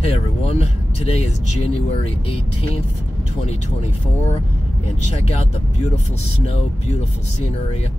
Hey everyone, today is January 18th, 2024, and check out the beautiful snow, beautiful scenery.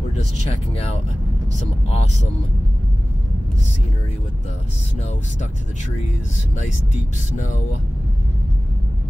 We're just checking out some awesome scenery with the snow stuck to the trees, nice deep snow.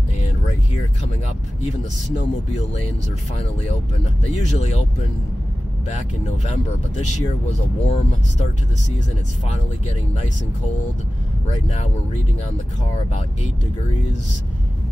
And right here coming up, even the snowmobile lanes are finally open. They usually open back in November, but this year was a warm start to the season. It's finally getting nice and cold Right now we're reading on the car about 8 degrees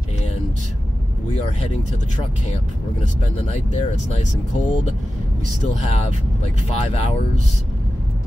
and we are heading to the truck camp. We're going to spend the night there. It's nice and cold. We still have like five hours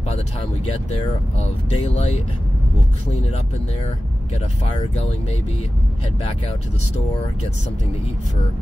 by the time we get there of daylight. We'll clean it up in there, get a fire going maybe, head back out to the store, get something to eat for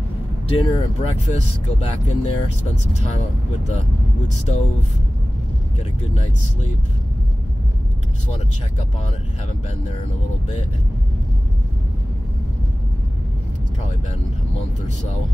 dinner and breakfast, go back in there, spend some time with the wood stove, get a good night's sleep. Just want to check up on it. Haven't been there in a little bit. It's probably been a month or so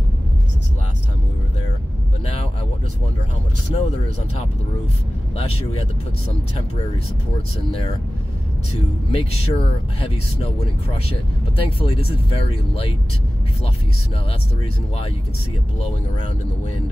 since the last time we were there. But now I just wonder how much snow there is on top of the roof. Last year we had to put some temporary supports in there to make sure heavy snow wouldn't crush it. But thankfully this is very light, fluffy snow. That's the reason why you can see it blowing around in the wind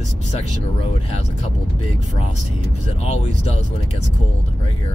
this section of road has a couple big frost heaves. It always does when it gets cold right here.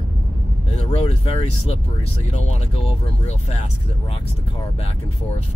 And the road is very slippery, so you don't want to go over them real fast because it rocks the car back and forth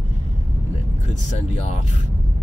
and it could send you off.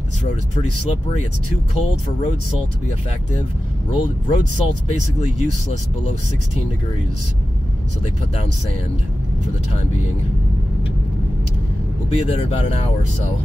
This road is pretty slippery. It's too cold for road salt to be effective. Road, road salt's basically useless below 16 degrees. So they put down sand for the time being. We'll be there in about an hour or so.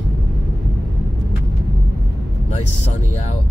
Nice sunny out.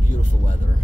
Beautiful weather.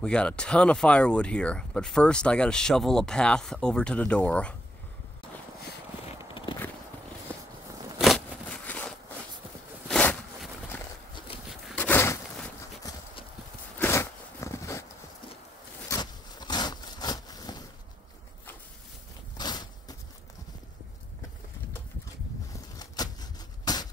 We got a ton of firewood here, but first I gotta shovel a path over to the door.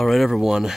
All right, everyone.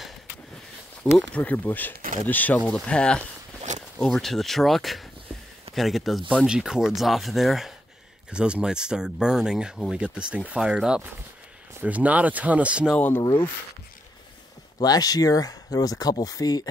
Oop, pricker bush. I just shoveled a path over to the truck. Gotta get those bungee cords off of there because those might start burning when we get this thing fired up. There's not a ton of snow on the roof. Last year, there was a couple feet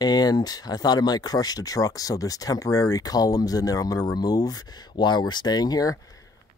and I thought it might crush the truck, so there's temporary columns in there I'm gonna remove while we're staying here.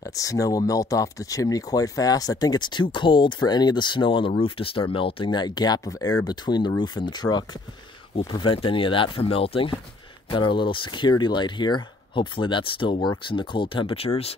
That snow will melt off the chimney quite fast. I think it's too cold for any of the snow on the roof to start melting. That gap of air between the roof and the truck will prevent any of that from melting. Got our little security light here. Hopefully that still works in the cold temperatures.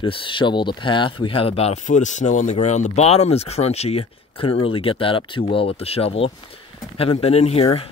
Just shoveled a path. We have about a foot of snow on the ground. The bottom is crunchy. Couldn't really get that up too well with the shovel. Haven't been in here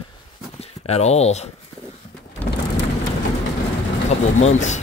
at all. A couple of months.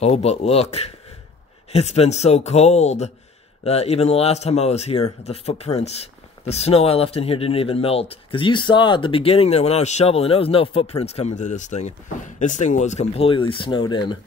Oh, but look, it's been so cold that even the last time I was here, the footprints, the snow I left in here didn't even melt. Because you saw at the beginning there when I was shoveling, there was no footprints coming to this thing. This thing was completely snowed in.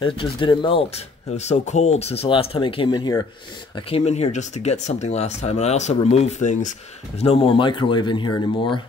It just didn't melt. It was so cold since the last time I came in here. I came in here just to get something last time, and I also removed things. There's no more microwave in here anymore.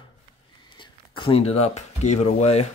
Cleaned it up, gave it away.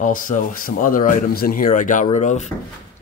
Also, some other items in here I got rid of.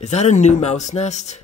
Is that a new mouse nest?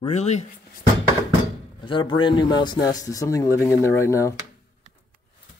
Really? Is that a brand new mouse nest? Is something living in there right now?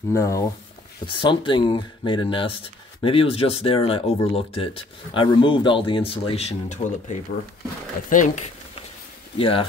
No. But something made a nest. Maybe it was just there and I overlooked it. I removed all the insulation and toilet paper. I think. Yeah.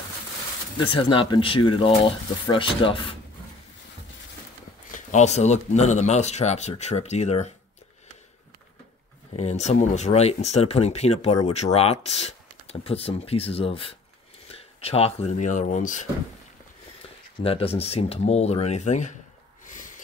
This has not been chewed at all. The fresh stuff. Also, look, none of the mouse traps are tripped either. And someone was right. Instead of putting peanut butter, which rots, I put some pieces of chocolate in the other ones. And that doesn't seem to mold or anything.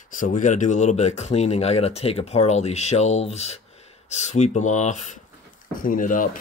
So we got to do a little bit of cleaning. I got to take apart all these shelves, sweep them off, clean it up.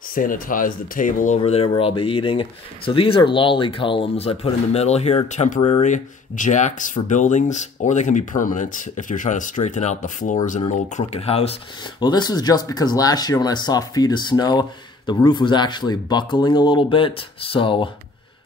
Sanitize the table over there where I'll be eating. So these are lolly columns I put in the middle here, temporary jacks for buildings, or they can be permanent if you're trying to straighten out the floors in an old crooked house. Well, this was just because last year when I saw feet of snow, the roof was actually buckling a little bit, so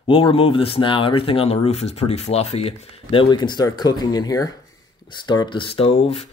we'll remove this now. Everything on the roof is pretty fluffy. Then we can start cooking in here. Start up the stove.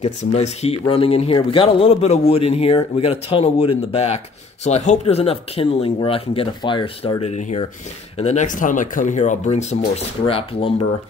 Get some nice heat running in here. We got a little bit of wood in here, and we got a ton of wood in the back. So I hope there's enough kindling where I can get a fire started in here. And the next time I come here, I'll bring some more scrap lumber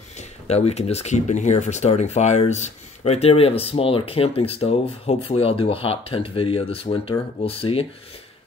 that we can just keep in here for starting fires. Right there we have a smaller camping stove. Hopefully I'll do a hot tent video this winter. We'll see.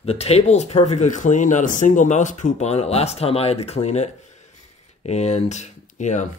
The table's perfectly clean, not a single mouse poop on it. Last time I had to clean it. And yeah,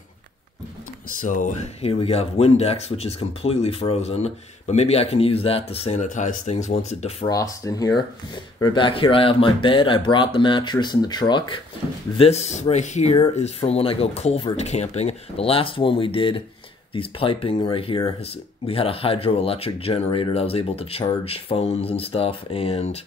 so here we have Windex, which is completely frozen, but maybe I can use that to sanitize things once it defrosts in here. Right back here I have my bed. I brought the mattress in the truck. This right here is from when I go culvert camping. The last one we did, these piping right here, is, we had a hydroelectric generator that was able to charge phones and stuff, and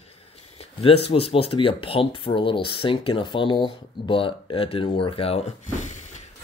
this was supposed to be a pump for a little sink in a funnel, but it didn't work out.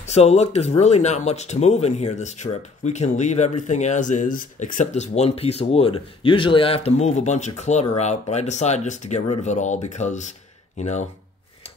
So look, there's really not much to move in here this trip. We can leave everything as is, except this one piece of wood. Usually I have to move a bunch of clutter out, but I decided just to get rid of it all because, you know,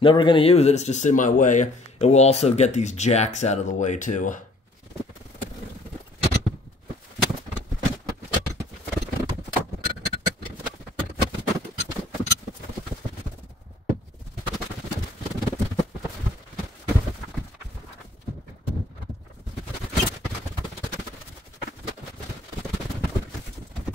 never going to use it. It's just in my way. And we'll also get these jacks out of the way too.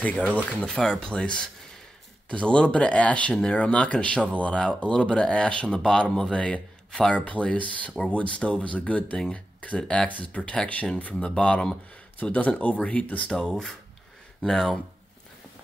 take our look in the fireplace. There's a little bit of ash in there. I'm not going to shovel it out. A little bit of ash on the bottom of a fireplace or wood stove is a good thing because it acts as protection from the bottom so it doesn't overheat the stove. Now,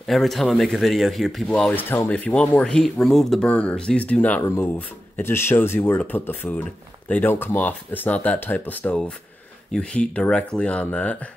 every time I make a video here, people always tell me, if you want more heat, remove the burners. These do not remove. It just shows you where to put the food. They don't come off. It's not that type of stove. You heat directly on that.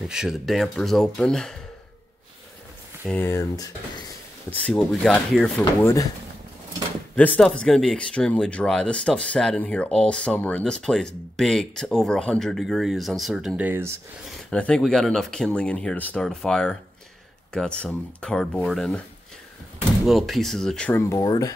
Make sure the damper's open. And let's see what we got here for wood. This stuff is going to be extremely dry. This stuff sat in here all summer, and this place baked over 100 degrees on certain days. And I think we got enough kindling in here to start a fire. Got some cardboard and little pieces of trim board.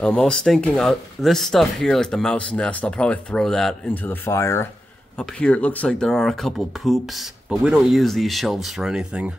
Um, I was thinking, uh, this stuff here, like the mouse nest, I'll probably throw that into the fire. Up here it looks like there are a couple poops, but we don't use these shelves for anything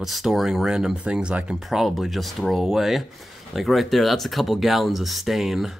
but storing random things I can probably just throw away. Like right there, that's a couple gallons of stain.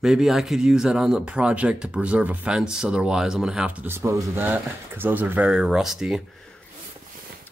Maybe I could use that on the project to preserve a fence, otherwise I'm gonna have to dispose of that, because those are very rusty.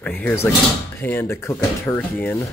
Right here's like a pan to cook a turkey in.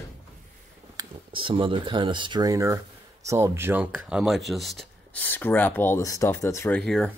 Some other kind of strainer. It's all junk. I might just scrap all the stuff that's right here.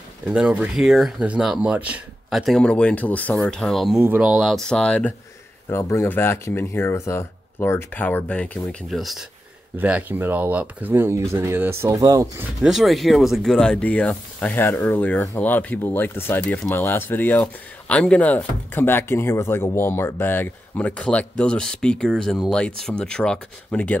And then over here, there's not much. I think I'm going to wait until the summertime. I'll move it all outside, and I'll bring a vacuum in here with a large power bank, and we can just vacuum it all up because we don't use any of this. Although, this right here was a good idea I had earlier. A lot of people like this idea from my last video. I'm going to come back in here with like a Walmart bag. I'm going to collect, those are speakers and lights from the truck. I'm going to get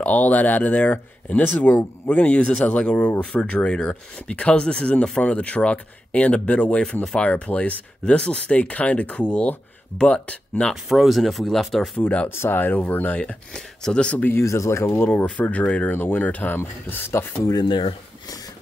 all that out of there. And this is where we're going to use this as like a refrigerator. Because this is in the front of the truck and a bit away from the fireplace, this will stay kind of cool but not frozen if we left our food outside overnight. So this will be used as like a little refrigerator in the wintertime. Just stuff food in there.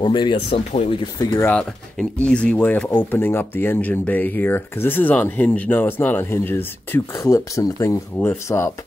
Or maybe at some point we could figure out an easy way of opening up the engine bay here. Because this is on hinge. No, it's not on hinges. Two clips and the thing lifts up.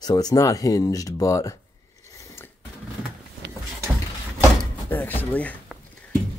So it's not hinged, but... Actually,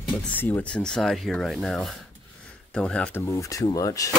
let's see what's inside here right now. Don't have to move too much.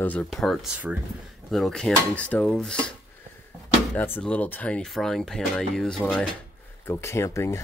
Those are parts for little camping stoves. That's a little tiny frying pan I use when I go camping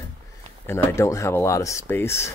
and I don't have a lot of space.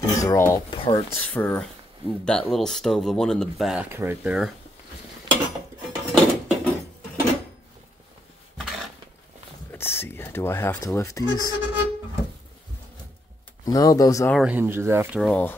These are all parts for that little stove, the one in the back right there. Let's see, do I have to lift these? No, those are hinges after all.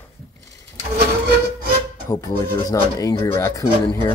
Hopefully there's not an angry raccoon in here.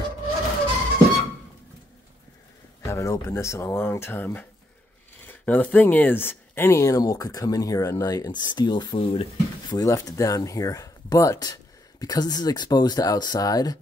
Haven't opened this in a long time. Now the thing is, any animal could come in here at night and steal food if we left it down here. But, because this is exposed to outside,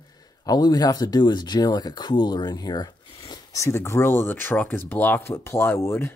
all we would have to do is jam like a cooler in here. See the grill of the truck is blocked with plywood.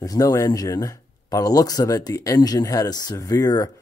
There's no engine. By the looks of it, the engine had a severe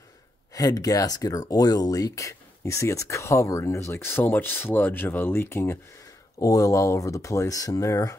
head gasket or oil leak. You see it's covered and there's like so much sludge of a leaking oil all over the place in there.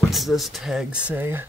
What's this tag say?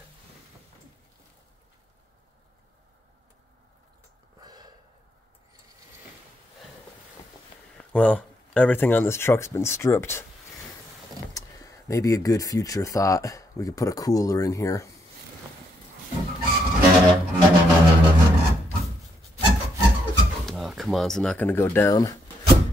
Well, everything on this truck's been stripped. Maybe a good future thought. We could put a cooler in here. Come on, is it not going to go down?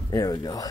There we go.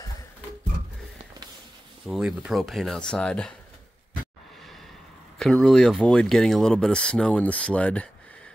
We'll leave the propane outside. Couldn't really avoid getting a little bit of snow in the sled,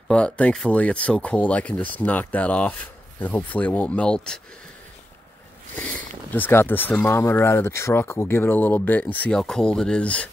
but thankfully it's so cold I can just knock that off and hopefully it won't melt. Just got this thermometer out of the truck. We'll give it a little bit and see how cold it is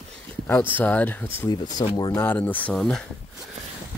outside. Let's leave it somewhere not in the sun.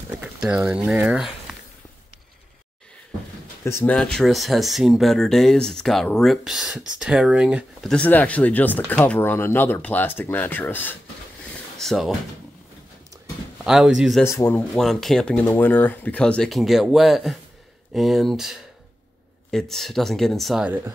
Like down in there. This mattress has seen better days. It's got rips, it's tearing, but this is actually just the cover on another plastic mattress. So, I always use this one when I'm camping in the winter because it can get wet and it doesn't get inside it.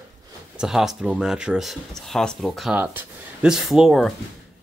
It's a hospital mattress. It's a hospital cot. This floor,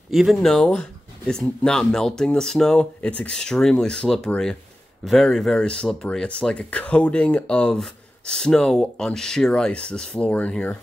even though it's not melting the snow, it's extremely slippery. Very, very slippery. It's like a coating of snow on sheer ice, this floor in here.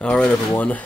Alright everyone,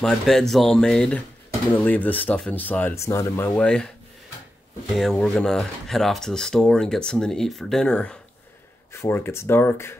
my bed's all made. I'm gonna leave this stuff inside, it's not in my way. And we're gonna head off to the store and get something to eat for dinner before it gets dark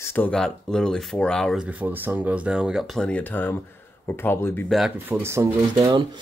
still got literally four hours before the sun goes down. We got plenty of time. We'll probably be back before the sun goes down.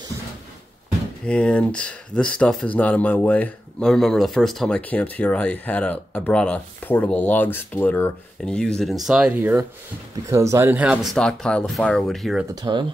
And this stuff is not in my way. I remember the first time I camped here, I had a, I brought a portable log splitter and used it inside here because I didn't have a stockpile of firewood here at the time.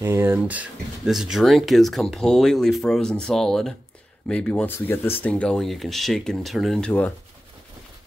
And this drink is completely frozen solid. Maybe once we get this thing going, you can shake it and turn it into a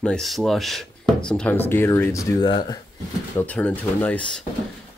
nice slush. Sometimes Gatorades do that. They'll turn into a nice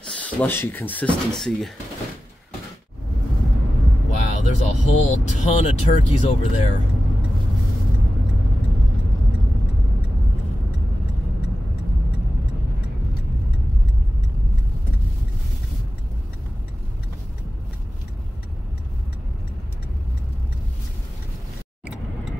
slushy consistency. There's a whole ton of turkeys over there.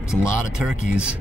It's a lot of turkeys.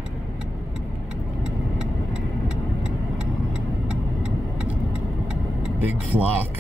big flock.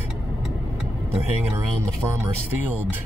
They're hanging around the farmer's field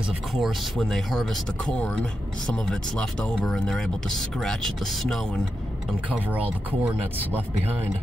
because of course when they harvest the corn, some of it's left over and they're able to scratch at the snow and uncover all the corn that's left behind.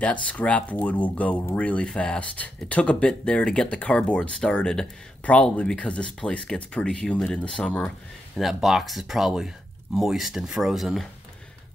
That scrap wood will go really fast. It took a bit there to get the cardboard started, probably because this place gets pretty humid in the summer, and that box is probably moist and frozen.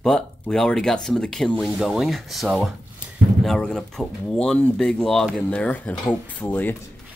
But we already got some of the kindling going, so now we're gonna put one big log in there, and hopefully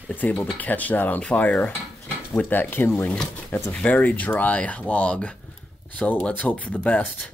it's able to catch that on fire with that kindling. That's a very dry log, so let's hope for the best.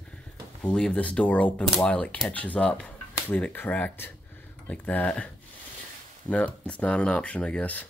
We'll leave this door open while it catches up leave it cracked like that. No, it's not an option, I guess.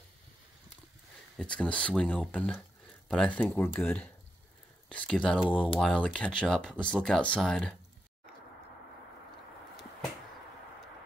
It's gonna swing open, but I think we're good. Just give that a little while to catch up. Let's look outside.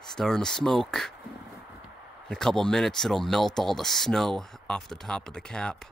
Starting to smoke. In a couple minutes, it'll melt all the snow off the top of the cap.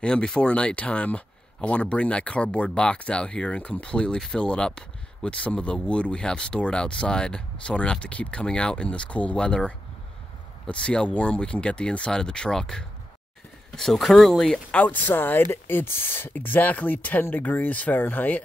And before nighttime, I want to bring that cardboard box out here and completely fill it up with some of the wood we have stored outside so I don't have to keep coming out in this cold weather. Let's see how warm we can get the inside of the truck. So currently outside it's exactly 10 degrees Fahrenheit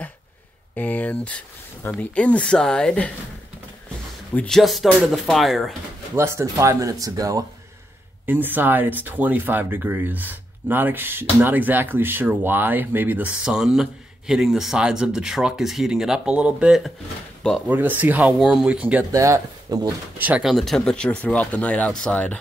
and on the inside we just started the fire less than five minutes ago. Inside it's 25 degrees. Not, ex not exactly sure why. Maybe the sun hitting the sides of the truck is heating it up a little bit. But we're to see how warm we can get that. And we'll check on the temperature throughout the night outside.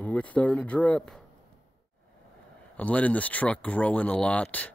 Ooh, it's starting to drip. I'm letting this truck grow in a lot,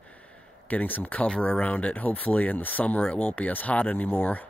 getting some cover around it. Hopefully in the summer it won't be as hot anymore.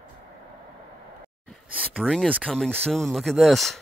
Spring is coming soon. Look at this.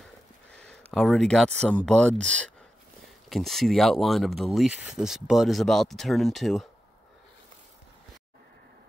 Already got some buds. You can see the outline of the leaf this bud is about to turn into.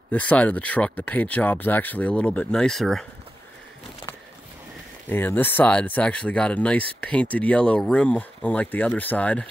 This side of the truck, the paint job's actually a little bit nicer. And this side, it's actually got a nice painted yellow rim, unlike the other side.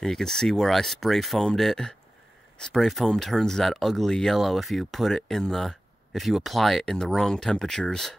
And you can see where I spray foamed it. Spray foam turns that ugly yellow if you put it in the, if you apply it in the wrong temperatures.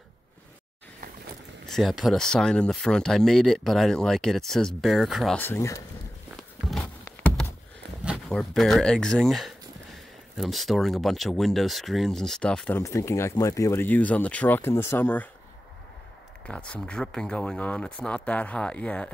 See, I put a sign in the front. I made it, but I didn't like it. It says bear crossing. Or bear eggsing. And I'm storing a bunch of window screens and stuff that I'm thinking I might be able to use on the truck in the summer. Got some dripping going on. It's not that hot yet.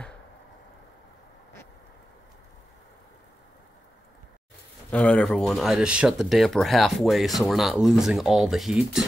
All right, everyone, I just shut the damper halfway so we're not losing all the heat.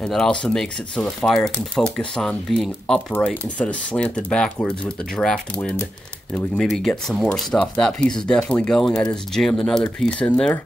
And that also makes it so the fire can focus on being upright instead of slanted backwards with the draft wind. And we can maybe get some more stuff. That piece is definitely going. I just jammed another piece in there.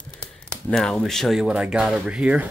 Now, let me show you what I got over here.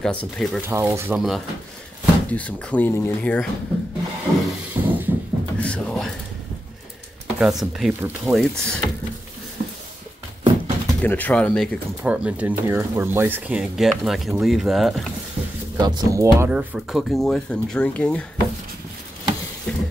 Got some paper towels I'm going to do some cleaning in here. So, got some paper plates gonna try to make a compartment in here where mice can't get and I can leave that. Got some water for cooking with and drinking.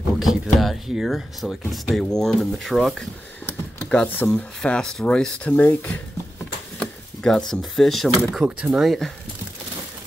We'll keep that here so it can stay warm in the truck. Got some fast rice to make. Got some fish I'm gonna cook tonight.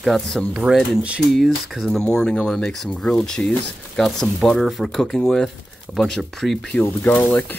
Got some bread and cheese, because in the morning I'm gonna make some grilled cheese. Got some butter for cooking with, a bunch of pre-peeled garlic,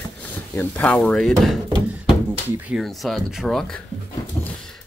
and Powerade keep here inside the truck.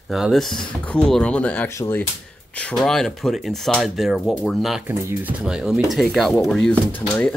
Now this cooler, I'm gonna actually try to put it inside there what we're not gonna use tonight. Let me take out what we're using tonight.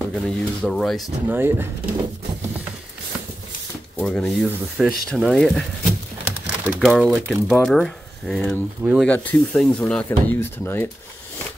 We're gonna use the rice tonight. We're gonna use the fish tonight, the garlic and butter, and we only got two things we're not gonna use tonight.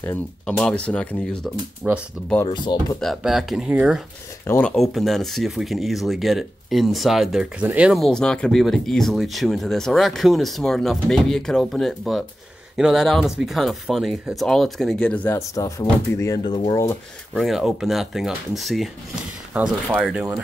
And I'm obviously not going to use the rest of the butter, so I'll put that back in here. And I want to open that and see if we can easily get it inside there, because an animal is not going to be able to easily chew into this. A raccoon is smart enough, maybe it could open it, but you know, that honestly be kind of funny. It's all it's going to get is that stuff. It won't be the end of the world. We're going to open that thing up and see how's our fire doing.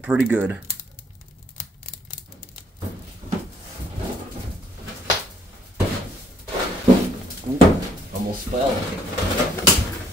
Pretty good. Almost fell.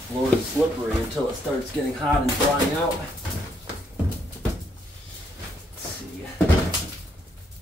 Floor is slippery until it starts getting hot and drying out. Let's see.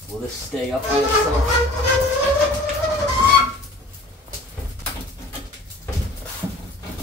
Will this stay up by itself?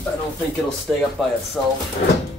I don't think it'll stay up by itself.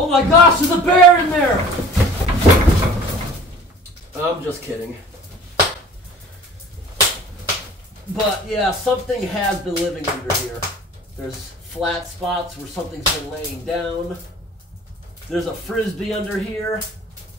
Oh my gosh, there's a bear in there! I'm just kidding. But yeah, something has been living under here. There's flat spots where something's been laying down. There's a frisbee under here.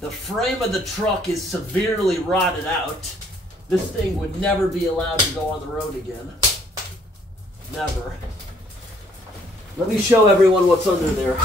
The frame of the truck is severely rotted out. This thing would never be allowed to go on the road again. Never. Let me show everyone what's under there.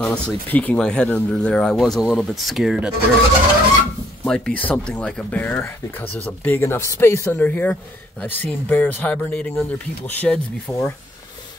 Honestly, peeking my head under there, I was a little bit scared that there might be something like a bear because there's a big enough space under here. I've seen bears hibernating under people's sheds before.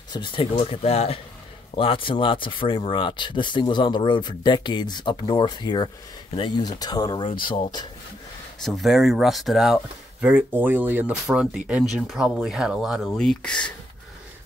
So just take a look at that. Lots and lots of frame rot. This thing was on the road for decades up north here, and they use a ton of road salt. So very rusted out, very oily in the front. The engine probably had a lot of leaks.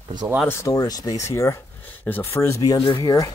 There's a lot of storage space here. There's a frisbee under here.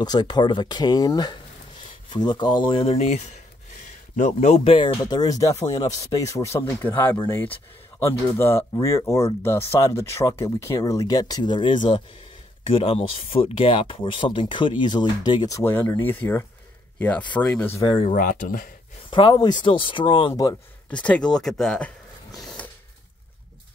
Looks like part of a cane. If we look all the way underneath, nope, no bear, but there is definitely enough space where something could hibernate. Under the rear or the side of the truck that we can't really get to, there is a good almost foot gap where something could easily dig its way underneath here. Yeah, frame is very rotten. Probably still strong, but just take a look at that.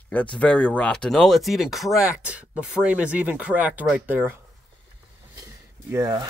That's very rotten. Oh, it's even cracked. The frame is even cracked right there. Yeah.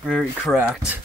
Very cracked.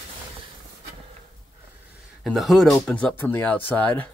And the hood opens up from the outside.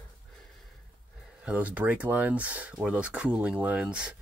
Are those brake lines or those cooling lines?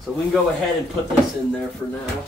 So we can go ahead and put this in there for now.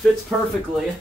Fits perfectly.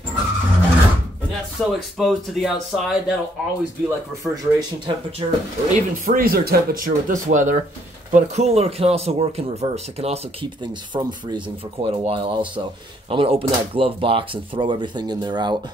That's so exposed to the outside, that'll always be like refrigeration temperature or even freezer temperature with this weather. But a cooler can also work in reverse. It can also keep things from freezing for quite a while also. I'm gonna open that glove box and throw everything in there out.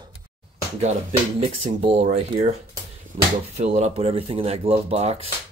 We got a big mixing bowl right here. I'm gonna go fill it up with everything in that glove box.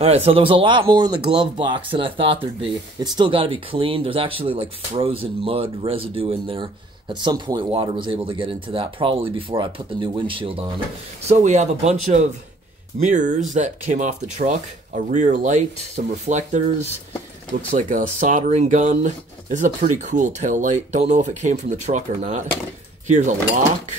All right, so there was a lot more in the glove box than I thought there'd be. It's still got to be cleaned. There's actually like frozen mud residue in there. At some point, water was able to get into that, probably before I put the new windshield on. So we have a bunch of mirrors that came off the truck, a rear light, some reflectors, looks like a soldering gun. This is a pretty cool tail light. Don't know if it came from the truck or not. Here's a lock.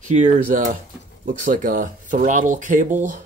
Here's a, looks like a throttle cable.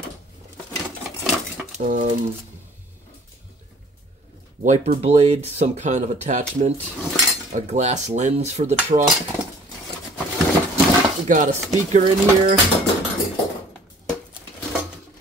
Um, wiper blade, some kind of attachment, a glass lens for the truck. We got a speaker in here.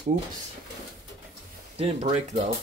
Oops. Didn't break though.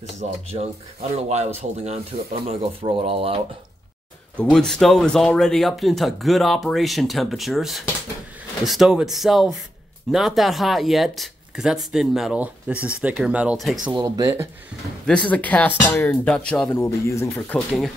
This is all junk. I don't know why I was holding on to it, but I'm gonna go throw it all out. The wood stove is already up into good operation temperatures. The stove itself not that hot yet, because that's thin metal. This is thicker metal, takes a little bit. This is a cast iron Dutch oven we'll be using for cooking.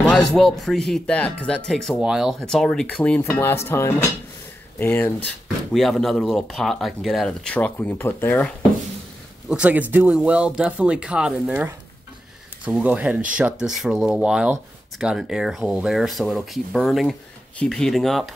Might as well preheat that, because that takes a while. It's already clean from last time. And we have another little pot I can get out of the truck we can put there. Looks like it's doing well, definitely caught in there. So we'll go ahead and shut this for a little while. It's got an air hole there, so it'll keep burning, keep heating up.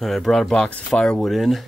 All right, I brought a box of firewood in.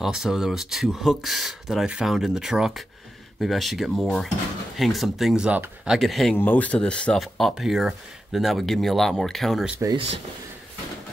Also, there was two hooks that I found in the truck. Maybe I should get more, hang some things up. I could hang most of this stuff up here, then that would give me a lot more counter space.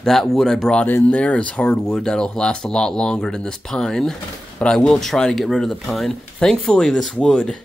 That wood I brought in there is hardwood. That'll last a lot longer than this pine, but I will try to get rid of the pine. Thankfully, this wood,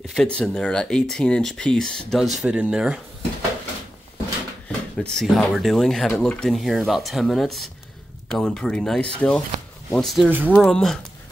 it fits in there. That 18 inch piece does fit in there. Let's see how we're doing. Haven't looked in here in about 10 minutes. Going pretty nice still. Once there's room,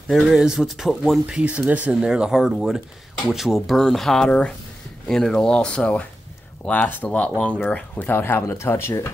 there is, let's put one piece of this in there, the hardwood, which will burn hotter and it'll also last a lot longer without having to touch it.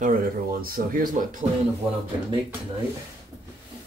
Alright everyone, so here's my plan of what I'm going to make tonight.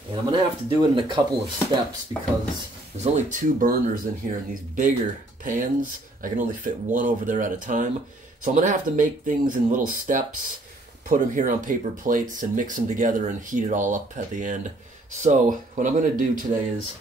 And I'm going to have to do it in a couple of steps because there's only two burners in here and these bigger pans, I can only fit one over there at a time. So I'm going to have to make things in little steps put them here on paper plates and mix them together and heat it all up at the end. So what I'm going to do today is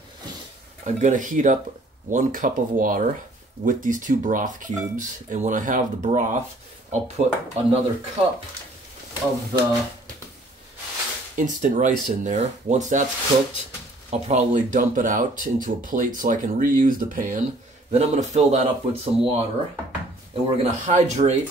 I'm going to heat up one cup of water with these two broth cubes. And when I have the broth, I'll put another cup of the instant rice in there. Once that's cooked, I'll probably dump it out into a plate so I can reuse the pan. Then I'm going to fill that up with some water. And we're going to hydrate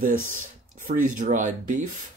this freeze-dried beef.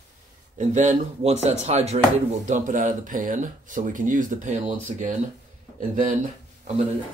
And then once that's hydrated, we'll dump it out of the pan so we can use the pan once again. And then I'm gonna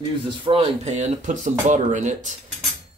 use this frying pan, put some butter in it,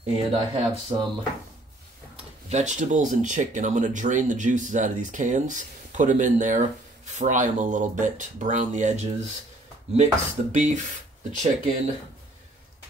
and I have some vegetables and chicken. I'm to drain the juices out of these cans, put them in there, fry them a little bit, brown the edges, mix the beef, the chicken,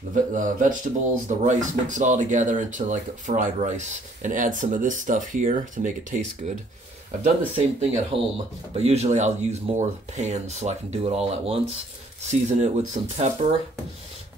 the, the, vegetables, the rice, mix it all together into like fried rice, and add some of this stuff here to make it taste good. I've done the same thing at home, but usually I'll use more pans so I can do it all at once. Season it with some pepper,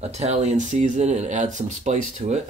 Italian season, and add some spice to it.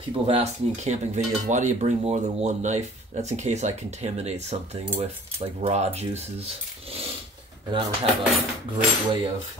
People have asked me in camping videos, why do you bring more than one knife? That's in case I contaminate something with like raw juices. And I don't have a great way of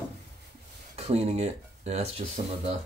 cleaning it. And that's just some of the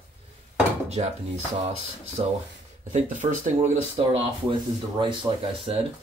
Japanese sauce. So I think the first thing we're going to start off with is the rice, like I said.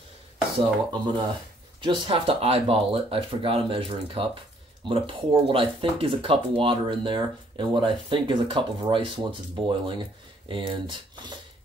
So I'm going to just have to eyeball it. I forgot a measuring cup. I'm going to pour what I think is a cup of water in there and what I think is a cup of rice once it's boiling. And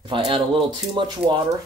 if I add a little too much water,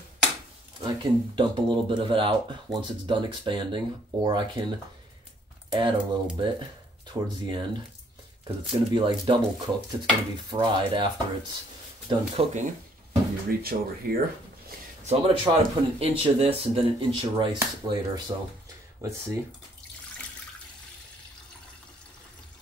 I can dump a little bit of it out once it's done expanding, or I can add a little bit towards the end because it's going to be like double cooked. It's going to be fried after it's done cooking. You reach over here. So I'm going to try to put an inch of this and then an inch of rice later. So let's see.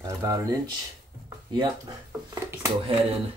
about an inch. Yep. Let's go ahead and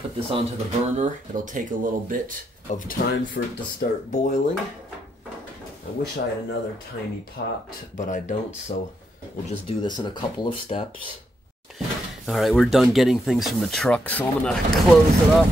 put this onto the burner. It'll take a little bit of time for it to start boiling. I wish I had another tiny pot, but I don't, so we'll just do this in a couple of steps. All right, we're done getting things from the truck, so I'm gonna close it up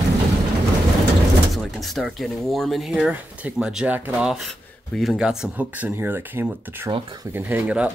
so I can start getting warm in here. Take my jacket off. We even got some hooks in here that came with the truck. We can hang it up.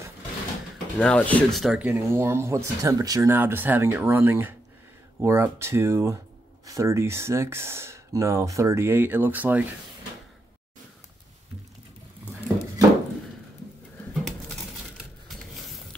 Now it should start getting warm. What's the temperature now just having it running? We're up to 36, no, 38 it looks like.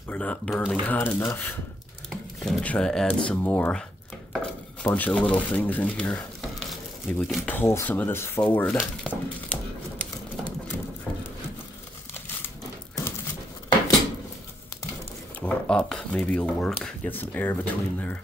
We're not burning hot enough. Gotta try to add some more. Bunch of little things in here. Maybe we can pull some of this forward. or up maybe it'll work get some air between there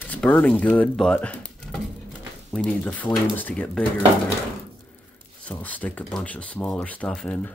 it's burning good but we need the flames to get bigger in there so I'll stick a bunch of smaller stuff in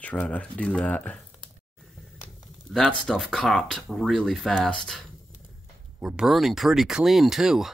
try to do that that stuff caught really fast. We're burning pretty clean too.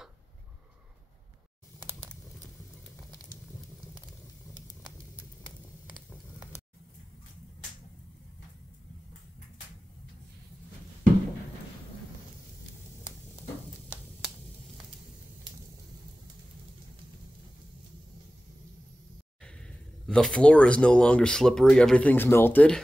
The floor is no longer slippery, everything's melted.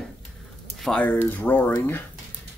Fire is roaring.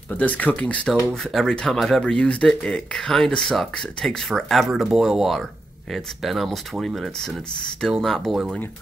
But this cooking stove, every time I've ever used it, it kind of sucks. It takes forever to boil water. It's been almost 20 minutes and it's still not boiling.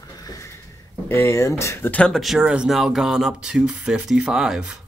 And the temperature has now gone up to 55.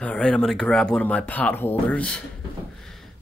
All right, I'm gonna grab one of my pot holders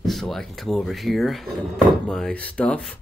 so I can come over here and put my stuff.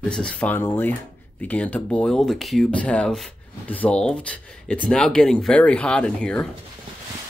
This is finally began to boil. The cubes have dissolved. It's now getting very hot in here,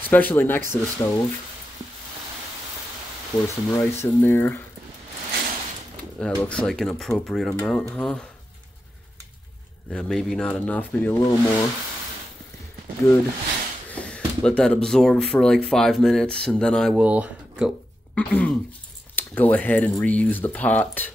especially next to the stove. Pour some rice in there. That looks like an appropriate amount, huh? Yeah, maybe not enough, maybe a little more. Good. Let that absorb for like five minutes, and then I will go go ahead and reuse the pot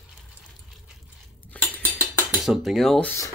for something else.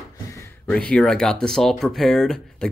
Right here, I got this all prepared. The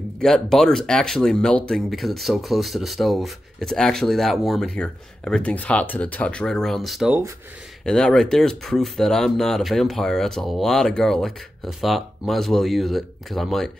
butter's actually melting because it's so close to the stove. It's actually that warm in here. Everything's hot to the touch right around the stove. And that right there is proof that I'm not a vampire. That's a lot of garlic. I thought, might as well use it because I might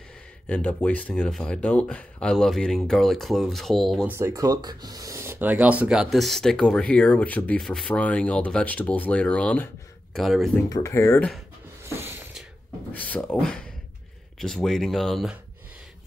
end up wasting it if I don't. I love eating garlic cloves whole once they cook. And I also got this stick over here, which will be for frying all the vegetables later on. Got everything prepared. So, just waiting on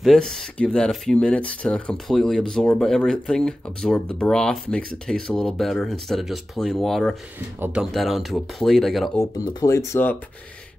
this. Give that a few minutes to completely absorb everything. Absorb the broth, makes it taste a little better instead of just plain water. I'll dump that onto a plate. I gotta open the plates up.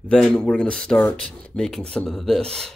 Then we're gonna start making some of this.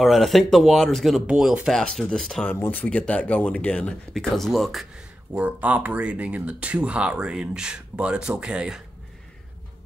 All right, I think the water's gonna boil faster this time once we get that going again. Because look, we're operating in the too hot range, but it's okay.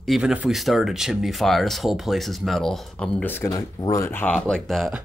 Even if we started a chimney fire, this whole place is metal. I'm just gonna run it hot like that.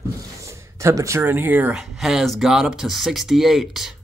Temperature in here has got up to 68.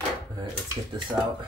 All right, let's get this out.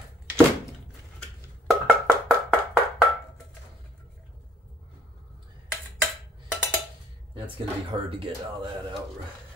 That's gonna be hard to get all that out.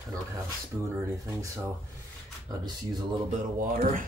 I don't have a spoon or anything, so I'll just use a little bit of water.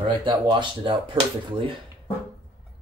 All right, that washed it out perfectly.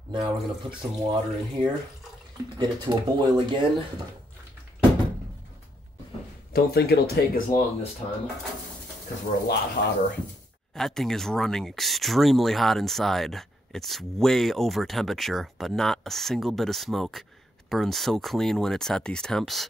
Now we're gonna put some water in here, get it to a boil again. Don't think it'll take as long this time, because we're a lot hotter. That thing is running extremely hot inside. It's way over temperature, but not a single bit of smoke burns so clean when it's at these temps.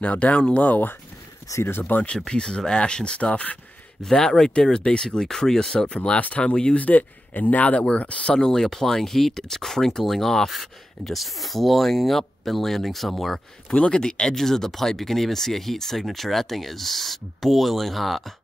Now down low, see there's a bunch of pieces of ash and stuff. That right there is basically creosote from last time we used it. And now that we're suddenly applying heat, it's crinkling off and just flowing up and landing somewhere. If we look at the edges of the pipe, you can even see a heat signature. That thing is boiling hot.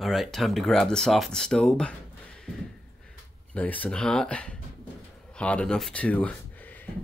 All right, time to grab this off the stove. Nice and hot. Hot enough to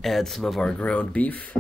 add some of our ground beef.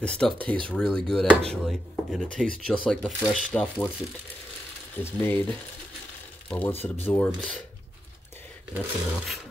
This stuff tastes really good actually, and it tastes just like the fresh stuff once it is made, or once it absorbs. That's enough.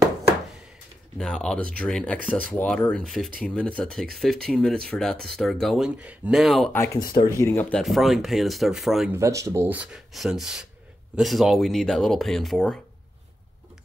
Now I'll just drain excess water in 15 minutes. That takes 15 minutes for that to start going. Now I can start heating up that frying pan and start frying vegetables since this is all we need that little pan for.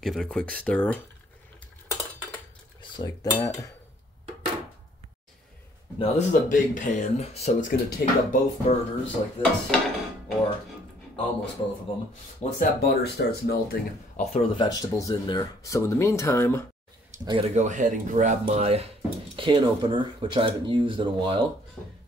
Give it a quick stir. Just like that. Now this is a big pan, so it's going to take up both burners like this, or almost both of them. Once that butter starts melting, I'll throw the vegetables in there. So in the meantime, I got to go ahead and grab my can opener, which I haven't used in a while,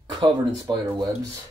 covered in spider webs.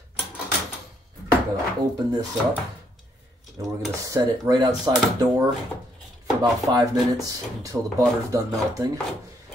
Got to open this up, and we're going to set it right outside the door for about five minutes until the butter's done melting,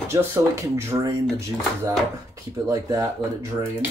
just so it can drain the juices out. Keep it like that, let it drain.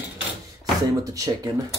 Same with the chicken.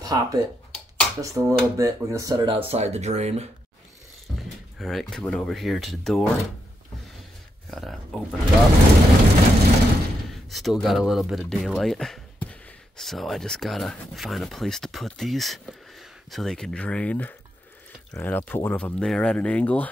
Pop it just a little bit. We're gonna set it outside the drain. All right, coming over here to the door. Gotta open it up. Still got a little bit of daylight. So I just gotta find a place to put these so they can drain. All right, I'll put one of them there at an angle.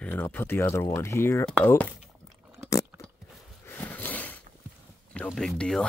And I'll put the other one here. Oh. No big deal.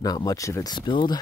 Not much of it spilled.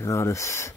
And I'll just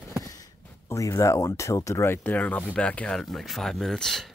leave that one tilted right there and I'll be back at it in like five minutes.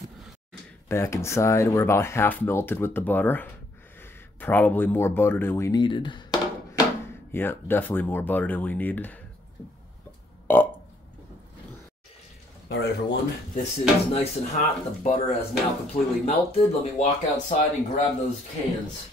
Back inside, we're about half melted with the butter. Probably more butter than we needed. Yeah, definitely more butter than we needed. All right, everyone, this is nice and hot. The butter has now completely melted. Let me walk outside and grab those cans.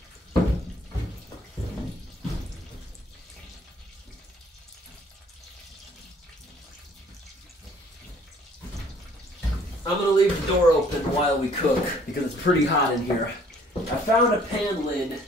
I'm gonna leave the door open while we cook because it's pretty hot in here. I found a pan lid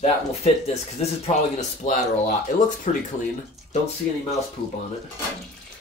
that will fit this because this is probably gonna splatter a lot. It looks pretty clean. Don't see any mouse poop on it.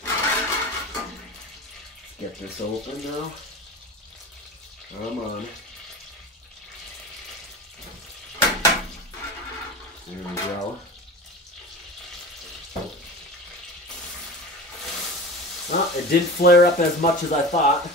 Let's get this open now. Come on. There we go. Well, it did flare up as much as I thought.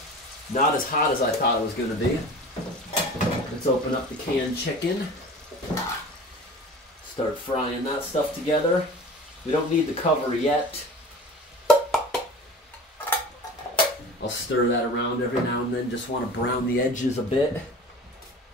Not as hot as I thought it was going to be. Let's open up the canned chicken. Start frying that stuff together. We don't need the cover yet. I'll stir that around every now and then, just want to brown the edges a bit.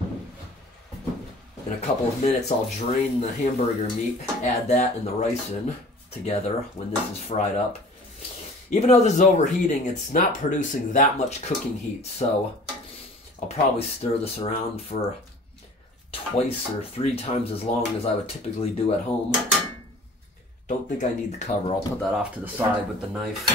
In a couple of minutes, I'll drain the hamburger meat, add that and the rice in together when this is fried up. Even though this is overheating, it's not producing that much cooking heat, so I'll probably stir this around for twice or three times as long as I would typically do at home. Don't think I need the cover. I'll put that off to the side with the knife.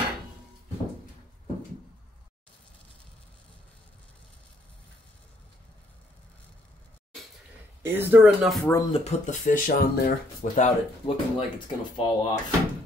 Is there enough room to put the fish on there without it looking like it's going to fall off?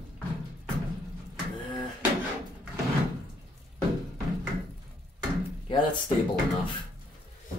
Yeah, that's stable enough.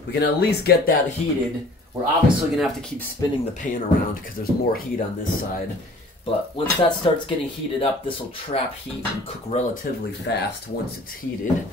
We can at least get that heated. We're obviously going to have to keep spinning the pan around because there's more heat on this side. But once that starts getting heated up, this will trap heat and cook relatively fast once it's heated.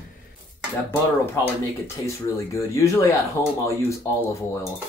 That butter will probably make it taste really good. Usually at home I'll use olive oil,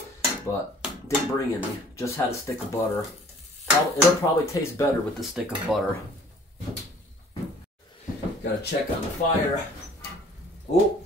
but didn't bring any. Just had a stick of butter. It'll probably taste better with the stick of butter. Gotta check on the fire. Oh,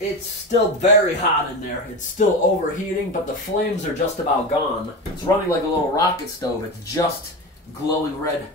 it's still very hot in there. It's still overheating, but the flames are just about gone. It's running like a little rocket stove. It's just glowing red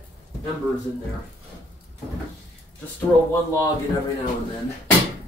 embers in there. Just throw one log in every now and then.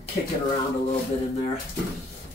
Kick it around a little bit in there.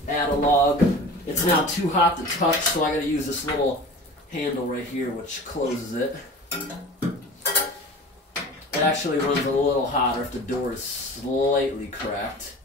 Add a log. It's now too hot to touch, so I gotta use this little handle right here, which closes it. It actually runs a little hotter if the door is slightly cracked.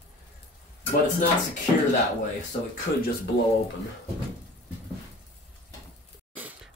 But it's not secure that way, so it could just blow open.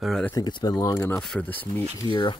Alright, I think it's been long enough for this meat here.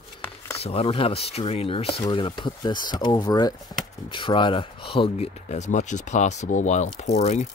So I don't have a strainer, so we're going to put this over it and try to hug it as much as possible while pouring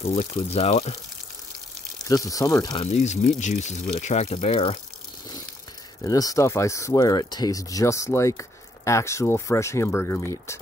the liquids out. This is summertime. These meat juices would attract a bear. And this stuff, I swear, it tastes just like actual fresh hamburger meat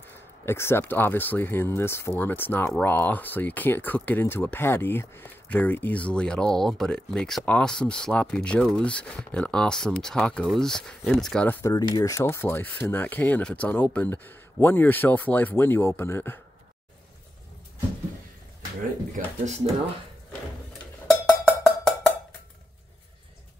except obviously in this form it's not raw, so you can't cook it into a patty very easily at all, but it makes awesome sloppy joes and awesome tacos, and it's got a 30-year shelf life in that can if it's unopened. One-year shelf life when you open it. All right, we got this now.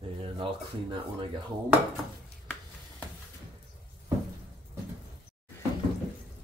And I'll clean that when I get home.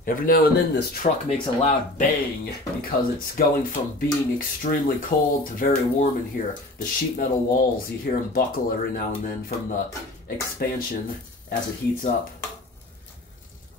Every now and then this truck makes a loud bang because it's going from being extremely cold to very warm in here. The sheet metal walls, you hear them buckle every now and then from the expansion as it heats up.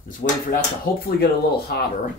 Just waiting for that to hopefully get a little hotter.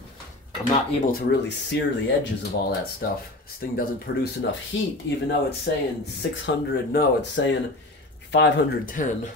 I'm not able to really sear the edges of all that stuff. This thing doesn't produce enough heat even though it's saying 600, no, it's saying 510.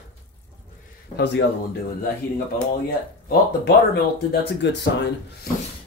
How's the other one doing? Is that heating up at all yet? Oh, the butter melted. That's a good sign.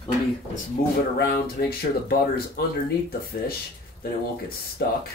Let me just move it around to make sure the butter's underneath the fish. Then it won't get stuck.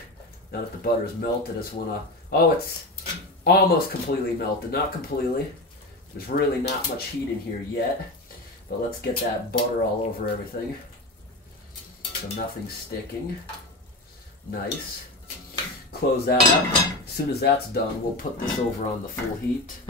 Now that the butter's melted, I just want to... Oh, it's almost completely melted. Not completely. There's really not much heat in here yet. But let's get that butter all over everything. So nothing's sticking. Nice. Close that up. As soon as that's done, we'll put this over on the full heat.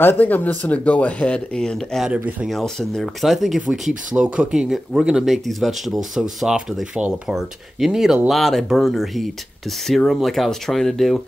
I think I'm just going to go ahead and add everything else in there because I think if we keep slow cooking, we're going to make these vegetables so soft that they fall apart. You need a lot of burner heat to sear them like I was trying to do.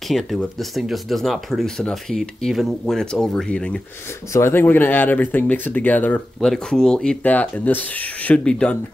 Can't do it. This thing just does not produce enough heat even when it's overheating. So I think we're going to add everything, mix it together, let it cool, eat that, and this should be done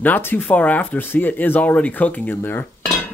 not too far after. See, it is already cooking in there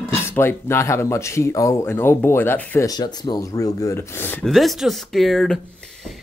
despite not having much heat. Oh, and oh boy, that fish, that smells real good. This just scared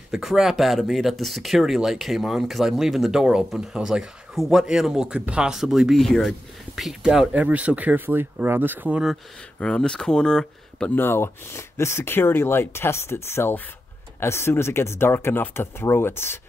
the crap out of me that the security light came on because I'm leaving the door open. I was like, who, what animal could possibly be here? I peeked out ever so carefully around this corner, around this corner, but no. This security light tests itself as soon as it gets dark enough to throw its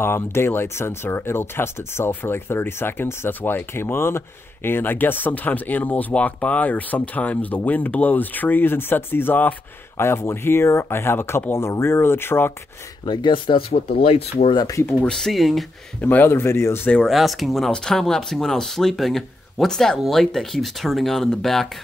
um, daylight sensor. It'll test itself for like 30 seconds. That's why it came on. And I guess sometimes animals walk by or sometimes the wind blows trees and sets these off. I have one here. I have a couple on the rear of the truck. And I guess that's what the lights were that people were seeing in my other videos. They were asking when I was time-lapsing when I was sleeping, what's that light that keeps turning on in the back?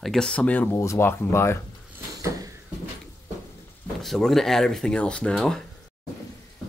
I guess some animal is walking by. So we're going to add everything else now.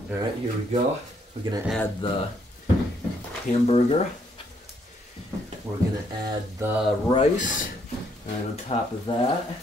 All right, here we go. We're gonna add the hamburger. We're gonna add the rice right on top of that.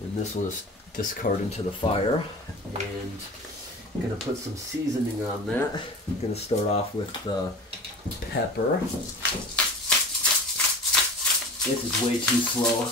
And this will just discard into the fire. And I'm gonna put some seasoning on that. I'm gonna start off with the pepper. This is way too slow.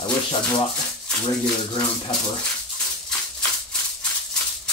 I wish I brought regular ground pepper.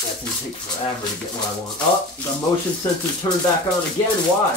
That's gonna take forever to get what I want. Oh, the motion sensor turned back on again. Why?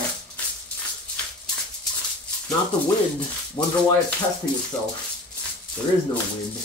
Not the wind. Wonder why it's testing itself. There is no wind.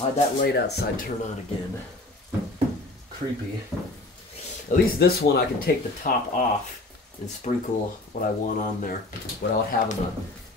I had that light outside turn on again. Creepy. At least this one I can take the top off and sprinkle what I want on there without having to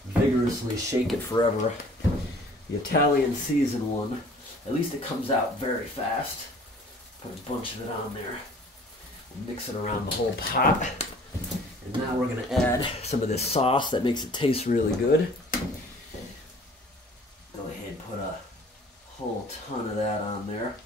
vigorously shake it forever. The Italian season one, at least it comes out very fast. Put a bunch of it on there. Mix it around the whole pot. And now we're gonna add some of this sauce that makes it taste really good. Go ahead and put a whole ton of that on there.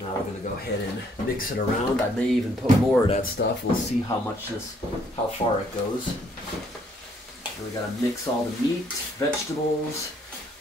Now we're gonna go ahead and mix it around. I may even put more of that stuff. We'll see how much this, how far it goes. And we gotta mix all the meat, vegetables,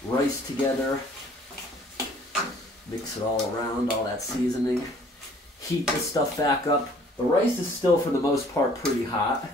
rice together. Mix it all around, all that seasoning. Heat this stuff back up. The rice is still, for the most part, pretty hot.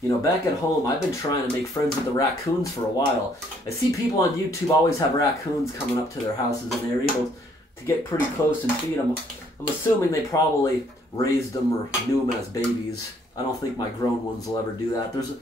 You know, back at home, I've been trying to make friends with the raccoons for a while. I see people on YouTube always have raccoons coming up to their houses and they're able to get pretty close and feed them. I'm assuming they probably raised them or knew them as babies. I don't think my grown ones will ever do that. There's a,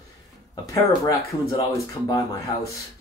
a pair of raccoons that always come by my house.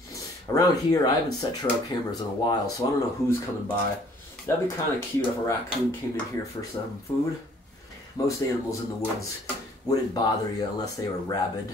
Around here, I haven't set trail cameras in a while, so I don't know who's coming by. That'd be kind of cute if a raccoon came in here for some food. Most animals in the woods wouldn't bother you unless they were rabid.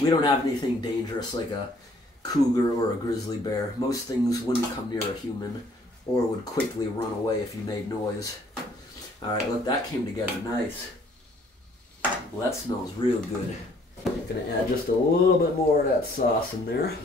We don't have anything dangerous like a cougar or a grizzly bear. Most things wouldn't come near a human or would quickly run away if you made noise. All right, look, that came together nice. Well, that smells real good. Gonna add just a little bit more of that sauce in there.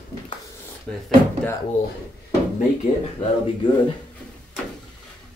I think that will make it. That'll be good.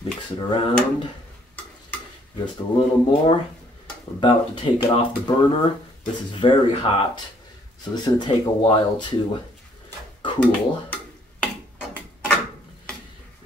Mix it around. Just a little more I'm about to take it off the burner. This is very hot, so this is to take a while to cool. There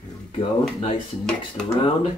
we go, nice and mixed around.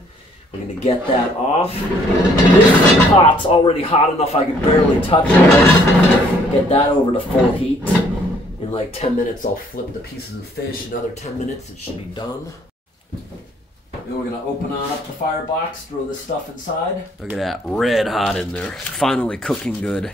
We're to get that off. This pot's already hot enough I can barely touch it. Get that over to full heat. In like 10 minutes, I'll flip the pieces of fish. Another 10 minutes, it should be done. We're gonna open on up the firebox, throw this stuff inside. Look at that, red hot in there. Finally cooking good.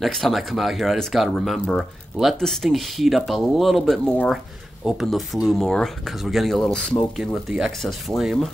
Next time I come out here, I just gotta remember, let this thing heat up a little bit more. Open the flue more, because we're getting a little smoke in with the excess flame.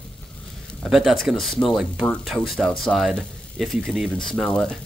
I bet that's gonna smell like burnt toast outside, if you can even smell it.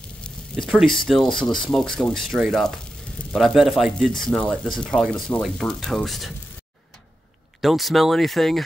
It's pretty still, so the smoke's going straight up. But I bet if I did smell it, this is probably gonna smell like burnt toast. Don't smell anything.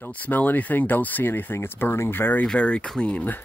Don't smell anything, don't see anything. It's burning very, very clean.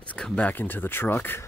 Let's come back into the truck.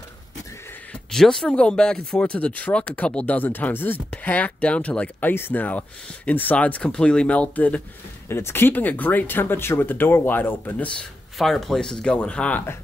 Just from going back and forth to the truck a couple dozen times, this is packed down to like ice now. Inside's completely melted, and it's keeping a great temperature with the door wide open. This fireplace is going hot.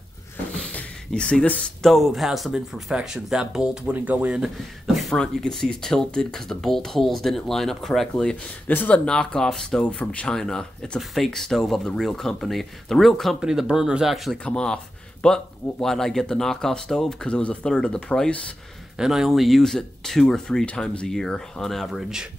You see, this stove has some imperfections. That bolt wouldn't go in. The front, you can see, is tilted because the bolt holes didn't line up correctly. This is a knockoff stove from China. It's a fake stove of the real company. The real company, the burners actually come off. But why did I get the knockoff stove? Because it was a third of the price, and I only use it two or three times a year on average.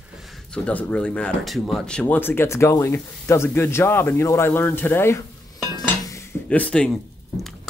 So it doesn't really matter too much. And once it gets going, it does a good job. And you know what I learned today? This thing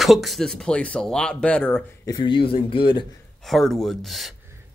cooks this place a lot better if you're using good hardwoods.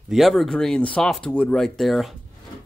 The evergreen softwood right there,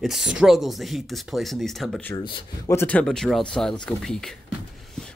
it struggles to heat this place in these temperatures. What's the temperature outside? Let's go peek.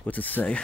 What's it say?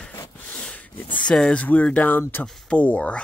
It says we're down to four.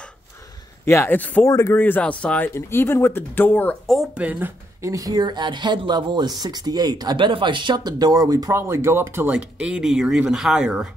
Yeah, it's four degrees outside, and even with the door open, in here at head level is 68. I bet if I shut the door, we'd probably go up to like 80 or even higher.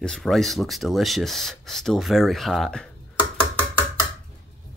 This rice looks delicious. Still very hot.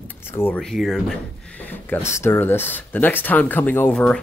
Let's go over here and gotta stir this. The next time coming over,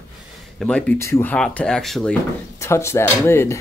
it might be too hot to actually touch that lid.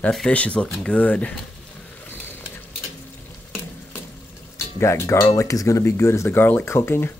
That fish is looking good. Got garlic is gonna be good. Is the garlic cooking?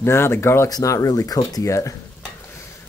Nah, the garlic's not really cooked yet.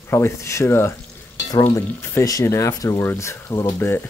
Probably should have thrown the fish in afterwards a little bit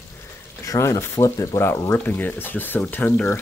trying to flip it without ripping it. It's just so tender.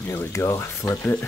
There we go. Flip it.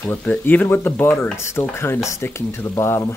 Flip it. Even with the butter, it's still kind of sticking to the bottom.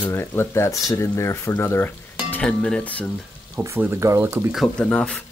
All right, let that sit in there for another 10 minutes and hopefully the garlic will be cooked enough.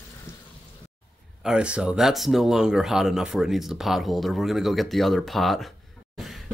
All right, so that's no longer hot enough where it needs the pot holder. We're gonna go get the other pot,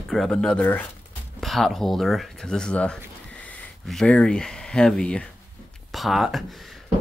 grab another pot holder, because this is a very heavy pot.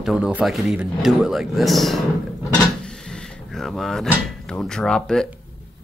Don't know if I can even do it like this. Come on, don't drop it.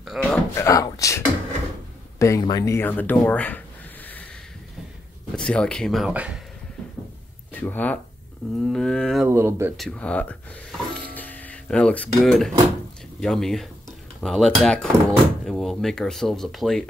Oh, ouch. Banged my knee on the door. Let's see how it came out. Too hot? Nah, a little bit too hot. That looks good. Yummy. I'll let that cool and we'll make ourselves a plate.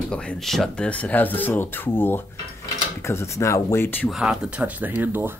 I'll go ahead and shut this. It has this little tool because it's now way too hot to touch the handle.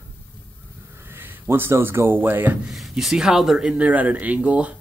Once those go away, you see how they're in there at an angle?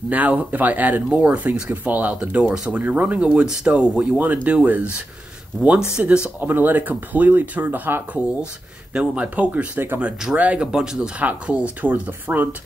Now, if I added more, things could fall out the door. So when you're running a wood stove, what you want to do is, once this, I'm going to let it completely turn to hot coals. Then with my poker stick, I'm going to drag a bunch of those hot coals towards the front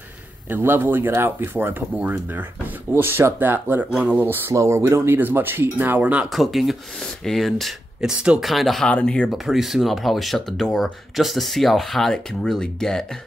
and leveling it out before I put more in there. We'll shut that, let it run a little slower. We don't need as much heat now. We're not cooking, and it's still kind of hot in here, but pretty soon I'll probably shut the door just to see how hot it can really get.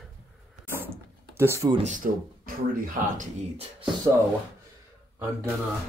This food is still pretty hot to eat, so I'm gonna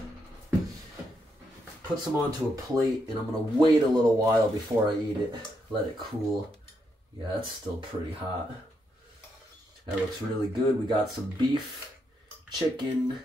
put some onto a plate and I'm gonna wait a little while before I eat it, let it cool. Yeah, it's still pretty hot. That looks really good. We got some beef, chicken,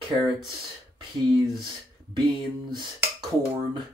carrots, peas, beans, corn,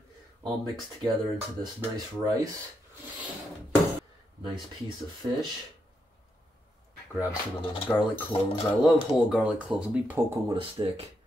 all mixed together into this nice rice. Nice piece of fish. Grab some of those garlic cloves. I love whole garlic cloves. Let me poke them with a stick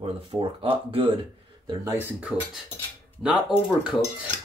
or the fork. Oh, good. They're nice and cooked. Not overcooked,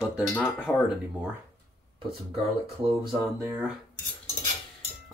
but they're not hard anymore. Put some garlic cloves on there.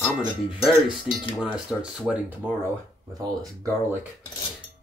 I'm going to be very stinky when I start sweating tomorrow with all this garlic.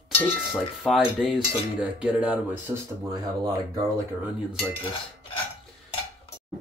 takes like five days for me to get it out of my system when I have a lot of garlic or onions like this.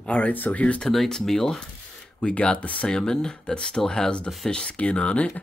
All right, so here's tonight's meal. We got the salmon that still has the fish skin on it.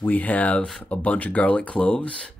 We have a bunch of garlic cloves.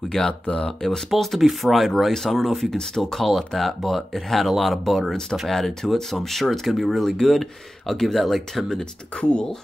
We got the, it was supposed to be fried rice. I don't know if you can still call it that, but it had a lot of butter and stuff added to it, so I'm sure it's going to be really good. I'll give that like 10 minutes to cool.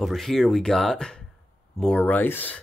Over here we got more rice,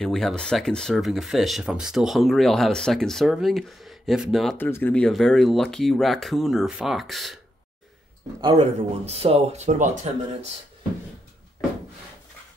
and we have a second serving of fish. If I'm still hungry, I'll have a second serving. If not, there's going to be a very lucky raccoon or fox. All right, everyone. So it's been about 10 minutes.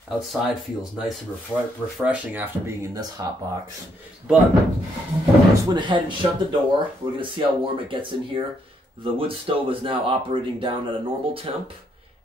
Outside feels nice and refre refreshing after being in this hot box. But I just went ahead and shut the door. We're going to see how warm it gets in here. The wood stove is now operating down at a normal temp.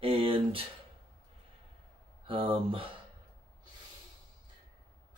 And, um, I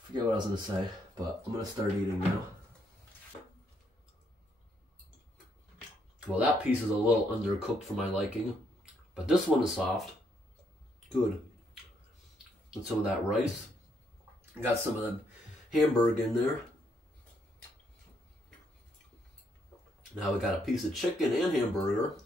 forget what I was going to say, but I'm going to start eating now. Well, that piece is a little undercooked for my liking, but this one is soft. Good. With some of that rice. Got some of the hamburger in there. Now we got a piece of chicken and hamburger.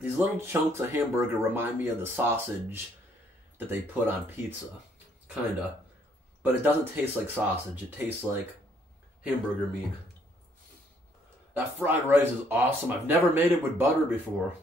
These little chunks of hamburger remind me of the sausage that they put on pizza. Kinda. But it doesn't taste like sausage. It tastes like hamburger meat. That fried rice is awesome. I've never made it with butter before.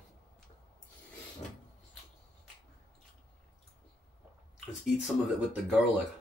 Let's eat some of it with the garlic.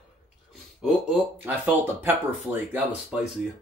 Oh, oh, I felt the pepper flake. That was spicy.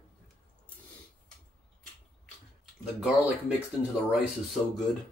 The garlic mixed into the rice is so good.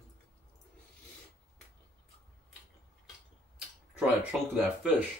Try a chunk of that fish.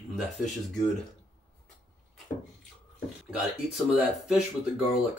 Mm, that fish is good. Gotta eat some of that fish with the garlic.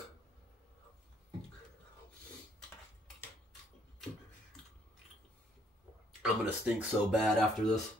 I'm gonna stink so bad after this.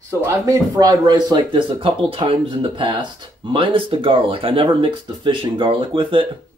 So I've made fried rice like this a couple times in the past, minus the garlic. I never mixed the fish and garlic with it,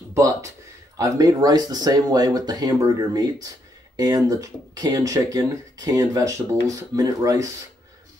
but I've made rice the same way with the hamburger meat and the canned chicken, canned vegetables, minute rice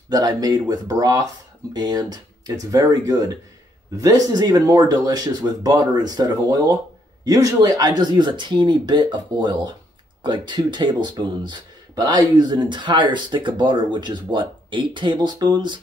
that I made with broth, and it's very good. This is even more delicious with butter instead of oil. Usually I just use a teeny bit of oil, like two tablespoons, but I use an entire stick of butter, which is what, eight tablespoons?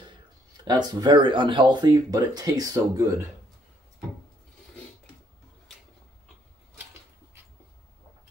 That's very unhealthy, but it tastes so good.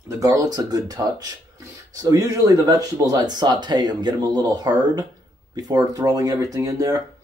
The garlic's a good touch. So usually the vegetables I'd saute them, get them a little hard before throwing everything in there.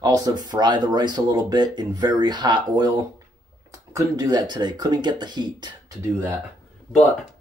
Also fry the rice a little bit in very hot oil. Couldn't do that today. Couldn't get the heat to do that. But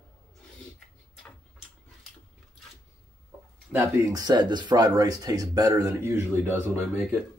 that being said, this fried rice tastes better than it usually does when I make it.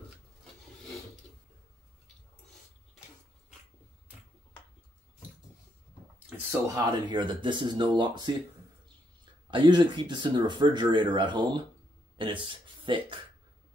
It's so hot in here that this is no longer... See, I usually keep this in the refrigerator at home, and it's thick.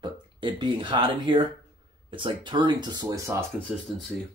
But it being hot in here, it's like turning to soy sauce consistency.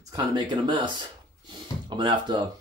It's kind of making a mess. I'm to have to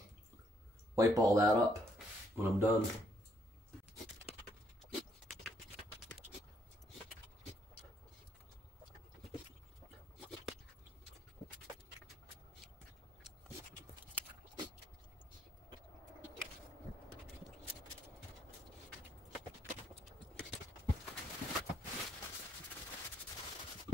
wipe all that up when I'm done.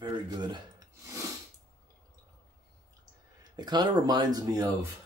Very good. It kind of reminds me of,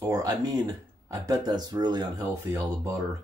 or I mean, I bet that's really unhealthy, all the butter.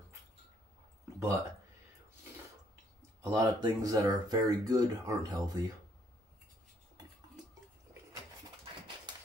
But a lot of things that are very good aren't healthy.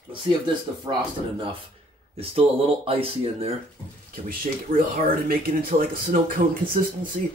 Let's see if this defrosted enough. It's still a little icy in there. Can we shake it real hard and make it into like a snow cone consistency?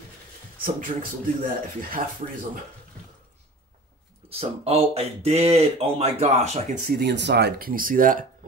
Some drinks will do that if you half freeze them some, oh, I did. Oh my gosh, I can see the inside. Can you see that?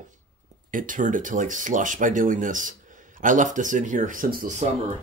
It turned it to like slush by doing this. I left this in here since the summer.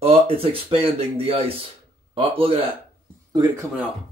Oh, it's expanding the ice. Oh, look at that. Look at it coming out.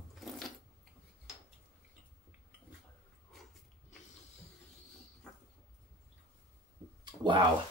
Wow.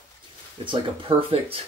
It's like a perfect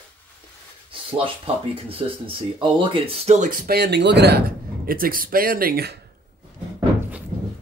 slush puppy consistency. Oh, look at it. It's still expanding. Look at that. It's expanding.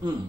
Hmm.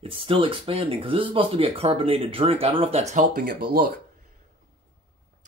It's still expanding because this is supposed to be a carbonated drink. I don't know if that's helping it, but look.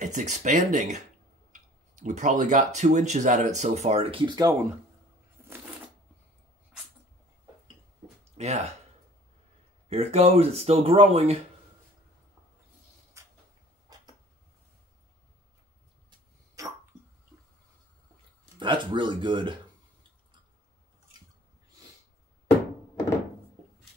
It's expanding. We probably got two inches out of it so far, and it keeps going. Yeah. Here it goes. It's still growing. That's really good.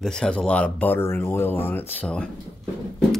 This has a lot of butter and oil on it, so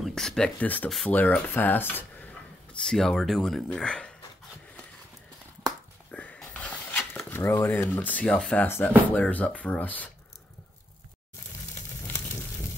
expect this to flare up fast. Let's see how we're doing in there. Throw it in. Let's see how fast that flares up for us.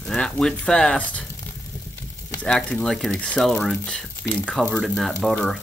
That went fast. It's acting like an accelerant being covered in that butter.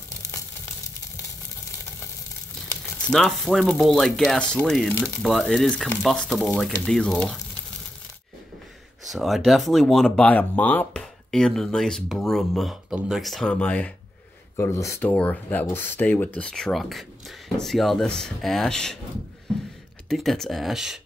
It's not flammable like gasoline, but it is combustible like a diesel. So I definitely want to buy a mop and a nice broom the next time I go to the store that will stay with this truck. See all this ash? I think that's ash.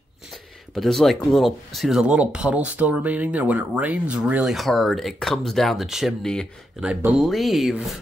But there's like little, see there's a little puddle still remaining there. When it rains really hard, it comes down the chimney. And I believe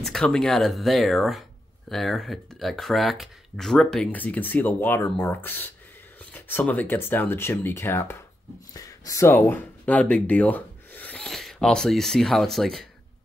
it's coming out of there, there, that crack, dripping because you can see the water marks. Some of it gets down the chimney cap. So, not a big deal. Also, you see how it's like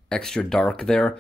extra dark there?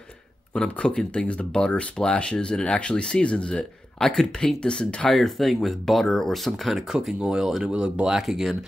When I'm cooking things, the butter splashes and it actually seasons it. I could paint this entire thing with butter or some kind of cooking oil and it would look black again.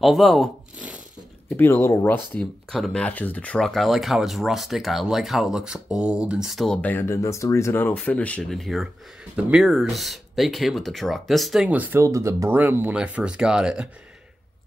Although, it being a little rusty kind of matches the truck. I like how it's rustic. I like how it looks old and still abandoned. That's the reason I don't finish it in here. The mirrors, they came with the truck. This thing was filled to the brim when I first got it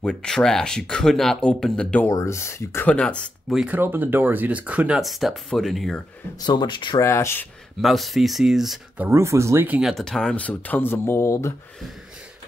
with trash. You could not open the doors. You could not, well, you could open the doors. You just could not step foot in here. So much trash mouse feces. The roof was leaking at the time, so tons of mold.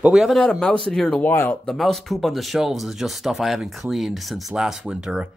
But we haven't had a mouse in here in a while. The mouse poop on the shelves is just stuff I haven't cleaned since last winter.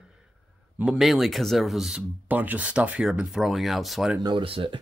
Mainly because there was a bunch of stuff here I've been throwing out, so I didn't notice it.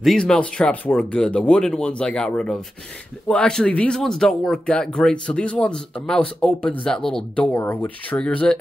These mouse traps were good. The wooden ones I got rid of. Well, actually, these ones don't work that great. So these ones, the mouse opens that little door, which triggers it.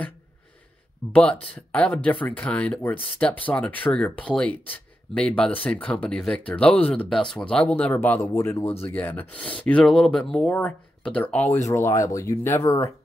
But I have a different kind where it steps on a trigger plate made by the same company, Victor. Those are the best ones. I will never buy the wooden ones again. These are a little bit more, but they're always reliable. You never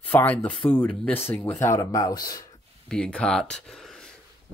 find the food missing without a mouse being caught.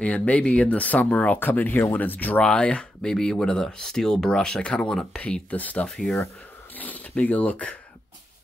And maybe in the summer I'll come in here when it's dry, maybe with a steel brush. I kind of want to paint this stuff here, to make it look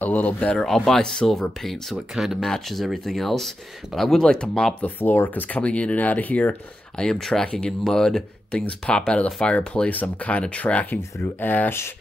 a little better. I'll buy silver paint so it kind of matches everything else. But I would like to mop the floor because coming in and out of here, I am tracking in mud. Things pop out of the fireplace. I'm kind of tracking through ash.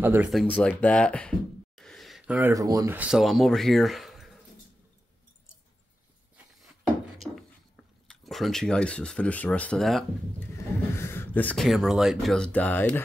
Other things like that. All right, everyone. So I'm over here Crunchy Ice just finished the rest of that. This camera light just died.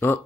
Oh,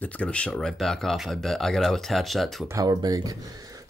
it's going to shut right back off, I bet. I got to attach that to a power bank.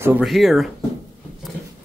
So over here,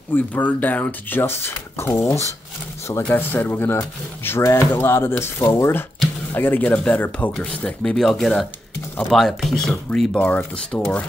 we burned down to just coals. So like I said, we're going to drag a lot of this forward. I got to get a better poker stick. Maybe I'll get a, I'll buy a piece of rebar at the store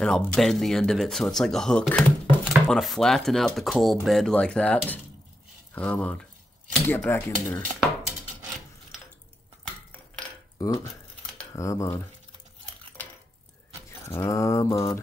and I'll bend the end of it so it's like a hook. I want to flatten out the coal bed like that Come on. Get back in there. Ooh. Come on. Come on.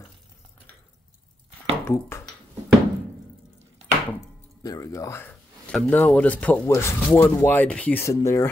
Boop. Um, there we go. And now we'll just put with one wide piece in there.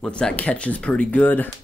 Once that catches pretty good,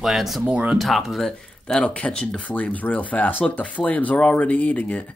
we'll add some more on top of it. That'll catch into flames real fast. Look, the flames are already eating it.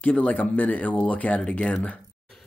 Give it like a minute and we'll look at it again.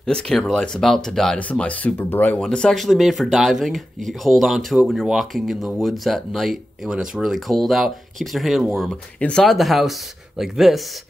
This camera light's about to die. This is my super bright one. It's actually made for diving. You hold on to it when you're walking in the woods at night when it's really cold out. Keeps your hand warm. Inside the house, like this,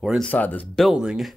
or inside this building,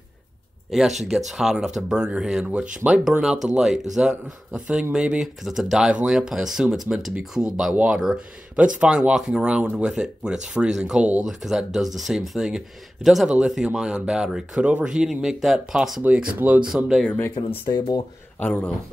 it actually gets hot enough to burn your hand, which might burn out the light. Is that a thing, maybe? Because it's a dive lamp. I assume it's meant to be cooled by water. But it's fine walking around with it when it's freezing cold, because that does the same thing. It does have a lithium ion battery. Could overheating make that possibly explode someday or make it unstable? I don't know.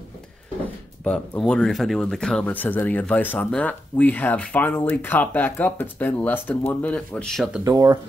But I'm wondering if anyone in the comments has any advice on that. We have finally caught back up. It's been less than one minute. Let's shut the door.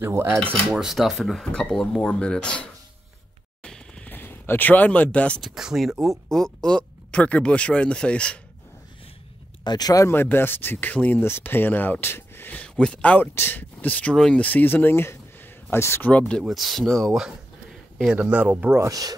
And we'll add some more stuff in a couple of more minutes. I tried my best to clean. Ooh, ooh, ooh. Pricker bush right in the face. I tried my best to clean this pan out without destroying the seasoning. I scrubbed it with snow and a metal brush.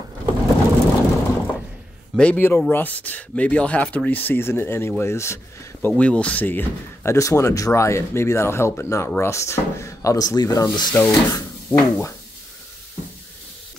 Maybe it'll rust. Maybe I'll have to reseason it anyways but we will see. I just want to dry it. Maybe that'll help it not rust. I'll just leave it on the stove. Woo.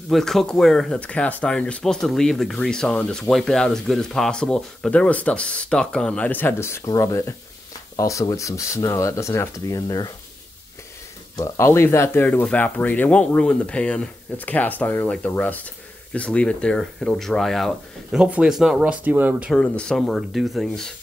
With cookware that's cast iron, you're supposed to leave the grease on, just wipe it out as good as possible. But there was stuff stuck on. I just had to scrub it. Also with some snow. That doesn't have to be in there. But I'll leave that there to evaporate. It won't ruin the pan. It's cast iron like the rest. Just leave it there. It'll dry out. And hopefully it's not rusty when I return in the summer to do things.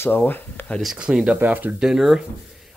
So I just cleaned up after dinner.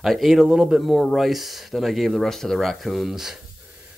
I ate a little bit more rice than I gave the rest of the raccoons.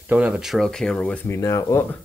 Don't have a trail camera with me now. Oh,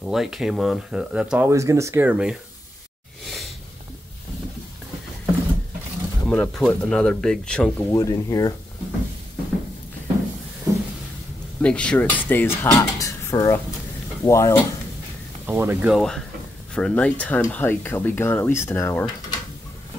the light came on. Uh, that's always going to scare me. I'm going to put another big chunk of wood in here. Make sure it stays hot for a while. I want to go for a nighttime hike. I'll be gone at least an hour.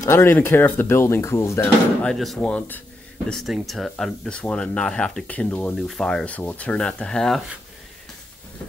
I don't even care if the building cools down. I just want this thing to, I just want to not have to kindle a new fire. So we'll turn that to half.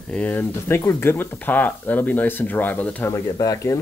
And I think we're good with the pot. That'll be nice and dry by the time I get back in.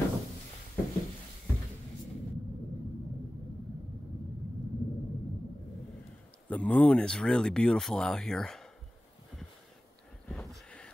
The moon is really beautiful out here.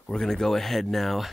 We're to go ahead now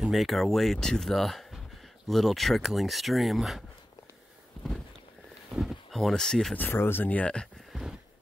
and make our way to the little trickling stream. I want to see if it's frozen yet.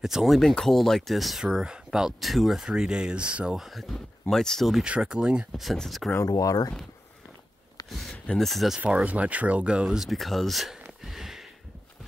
It's only been cold like this for about two or three days, so it might still be trickling since it's groundwater. And this is as far as my trail goes because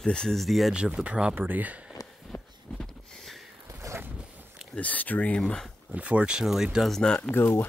this is the edge of the property. This stream unfortunately does not go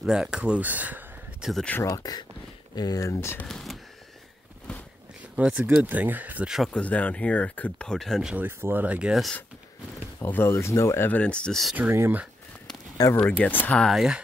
that close to the truck and well, that's a good thing. If the truck was down here, it could potentially flood, I guess. Although there's no evidence the stream ever gets high.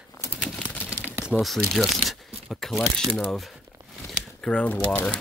It's mostly just a collection of groundwater.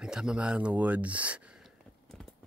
Anytime I'm out in the woods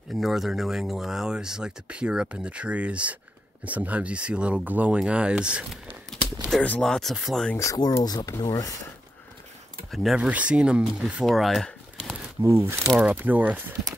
in northern New England, I always like to peer up in the trees and sometimes you see little glowing eyes there's lots of flying squirrels up north. I'd never seen them before I moved far up north.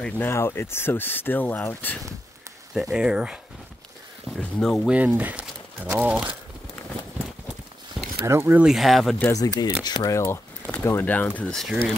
Right now, it's so still out, the air. There's no wind at all. I don't really have a designated trail going down to the stream.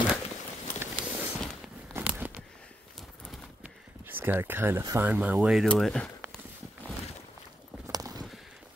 Just gotta kind of find my way to it.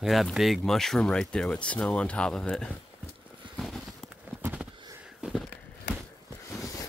Look at that big mushroom right there with snow on top of it.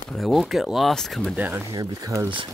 But I won't get lost coming down here because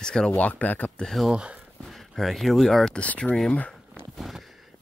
just gotta walk back up the hill. All right, here we are at the stream.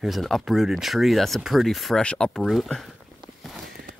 Here's an uprooted tree. That's a pretty fresh uproot.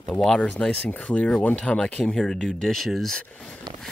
The water's nice and clear. One time I came here to do dishes.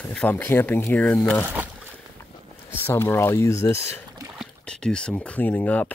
If I'm camping here in the summer, I'll use this to do some cleaning up.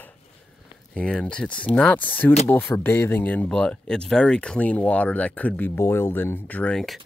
And it's not suitable for bathing in, but it's very clean water that could be boiled and drank.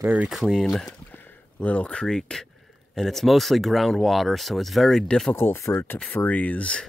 Very clean little creek. And it's mostly groundwater, so it's very difficult for it to freeze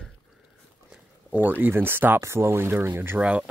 or even stop flowing during a drought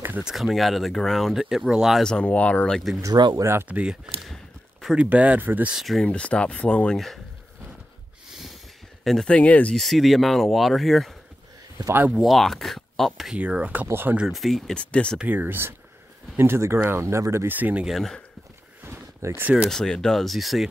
because it's coming out of the ground. It relies on water. Like the drought would have to be pretty bad for this stream to stop flowing. And the thing is, you see the amount of water here? If I walk up here a couple hundred feet, it disappears into the ground, never to be seen again. Like seriously, it does. You see,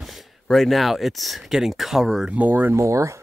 right now it's getting covered more and more.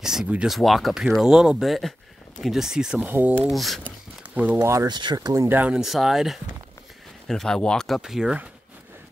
You see, we just walk up here a little bit. You can just see some holes where the water's trickling down inside. And if I walk up here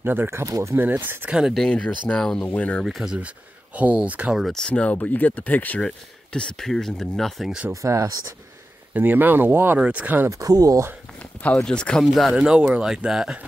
another couple of minutes, it's kind of dangerous now in the winter because there's holes covered with snow, but you get the picture. It disappears into nothing so fast. And the amount of water, it's kind of cool how it just comes out of nowhere like that.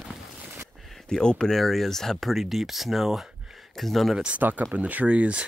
The open areas have pretty deep snow because none of it's stuck up in the trees.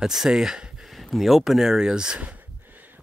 I'd say in the open areas,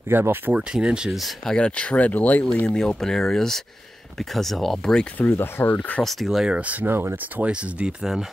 we got about 14 inches. I gotta tread lightly in the open areas because I'll break through the hard, crusty layer of snow and it's twice as deep then.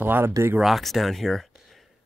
There's a lot of big rocks down here.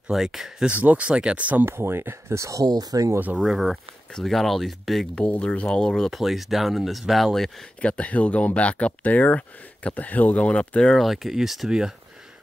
Like, this looks like at some point, this whole thing was a river because we got all these big boulders all over the place down in this valley. You got the hill going back up there, got the hill going up there, like it used to be a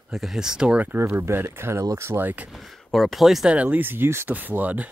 like a historic riverbed, it kind of looks like. Or a place that at least used to flood.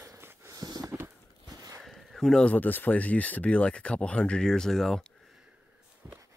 Who knows what this place used to be like a couple hundred years ago.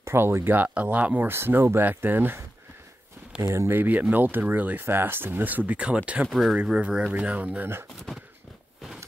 Probably got a lot more snow back then and maybe it melted really fast and this would become a temporary river every now and then.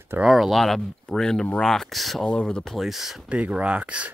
There are a lot of random rocks all over the place, big rocks.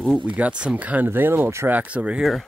Ooh, we got some kind of animal tracks over here.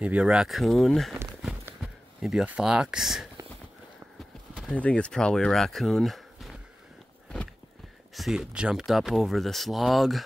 Maybe a raccoon, maybe a fox. I think it's probably a raccoon. See it jumped up over this log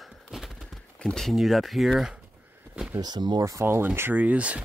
continued up here. There's some more fallen trees.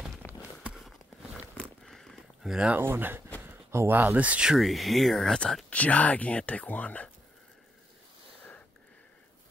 Look at that one. Oh wow, this tree here, that's a gigantic one.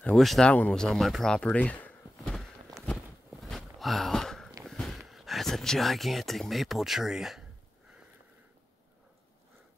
I wish that one was on my property. Wow, that's a gigantic maple tree.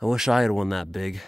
I wish I had one that big.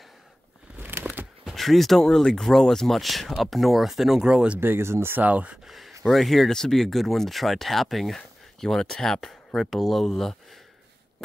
Trees don't really grow as much up north. They don't grow as big as in the south. Right here, this would be a good one to try tapping. You want to tap right below the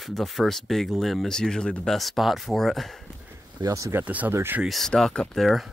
the first big limb is usually the best spot for it. We also got this other tree stuck up there.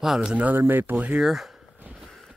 Wow, there's another maple here.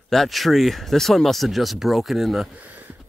That tree, this one must have just broken in the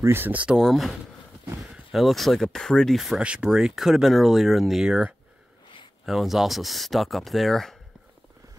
recent storm. That looks like a pretty fresh break. Could have been earlier in the year. That one's also stuck up there.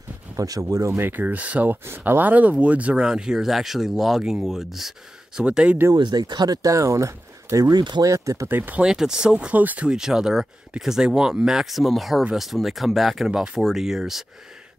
A bunch of widow makers. So a lot of the woods around here is actually logging woods. So what they do is they cut it down, they replant it, but they plant it so close to each other because they want maximum harvest when they come back in about 40 years.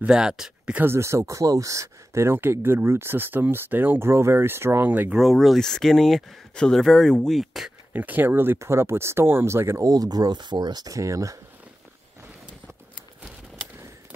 That because they're so close, they don't get good root systems. They don't grow very strong. They grow really skinny, so they're very weak and can't really put up with storms like an old growth forest can.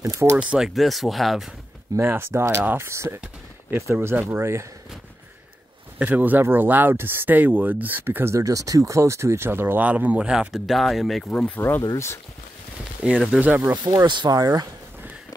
And forests like this will have mass die-offs if there was ever a if it was ever allowed to stay woods because they're just too close to each other. A lot of them would have to die and make room for others. And if there's ever a forest fire,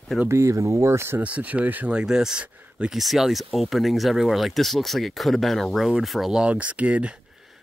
it'll be even worse in a situation like this. Like you see all these openings everywhere. Like this looks like it could have been a road for a log skid.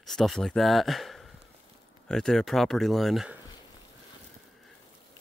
Stuff like that. Right there, property line.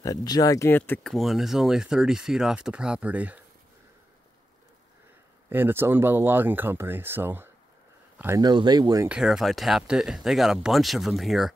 That gigantic one is only 30 feet off the property. And it's owned by the logging company, so I know they wouldn't care if I tapped it. They got a bunch of them here.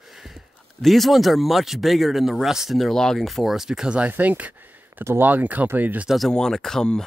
These ones are much bigger than the rest in their logging forest because I think that the logging company just doesn't want to come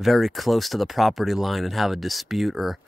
very close to the property line and have a dispute or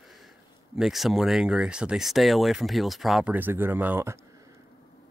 make someone angry. So they stay away from people's properties a good amount.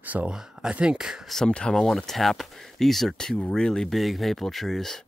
So I think sometime I want to tap. These are two really big maple trees.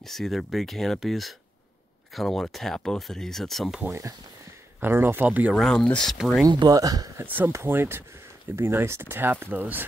You see their big canopies? I kind of want to tap both of these at some point. I don't know if I'll be around this spring, but at some point it'd be nice to tap those.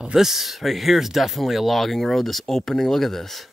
Oh, this right here is definitely a logging road. This opening, look at this.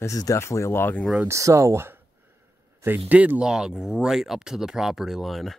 This is definitely a logging road. So they did log right up to the property line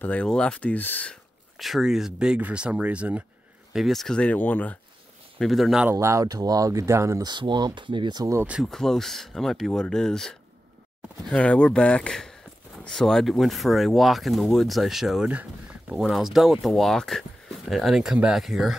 but they left these trees big for some reason. Maybe it's because they didn't want to, maybe they're not allowed to log down in the swamp. Maybe it's a little too close. That might be what it is. All right, we're back. So I went for a walk in the woods I showed, but when I was done with the walk, I, I didn't come back here.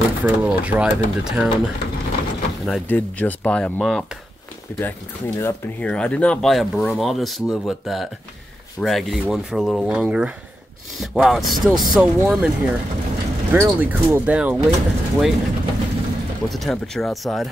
Went for a little drive into town, and I did just buy a mop. Maybe I can clean it up in here. I did not buy a broom, I'll just live with that raggedy one for a little longer. Wow, it's still so warm in here. Barely cooled down. Wait, wait. What's the temperature outside?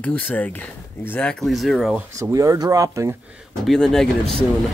Goose egg. Exactly zero. So we are dropping. We'll be in the negative soon.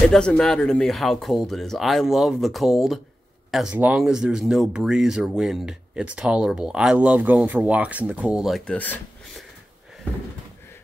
It doesn't matter to me how cold it is. I love the cold as long as there's no breeze or wind. It's tolerable. I love going for walks in the cold like this.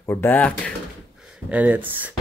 We're back, and it's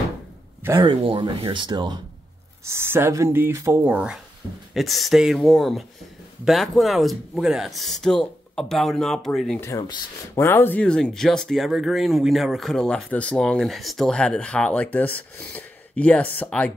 very warm in here still. 74. It stayed warm. Back when I was, look at that, still about in operating temps. When I was using just the Evergreen, we never could have left this long and still had it hot like this. Yes, I,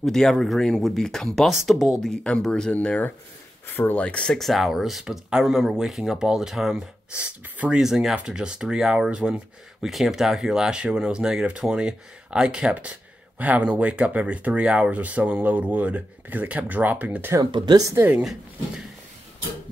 with the Evergreen, would be combustible, the embers in there, for like six hours. But I remember waking up all the time freezing after just three hours when we camped out here last year when it was negative 20. I kept having to wake up every three hours or so and load wood because it kept dropping the temp. But this thing,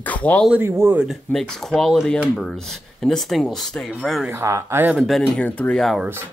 quality wood makes quality embers. And this thing will stay very hot. I haven't been in here in three hours.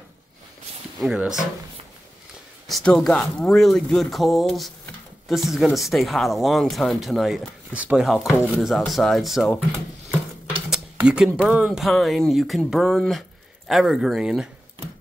Look at this. Still got really good coals. This is going to stay hot a long time tonight, despite how cold it is outside. So you can burn pine, you can burn evergreen,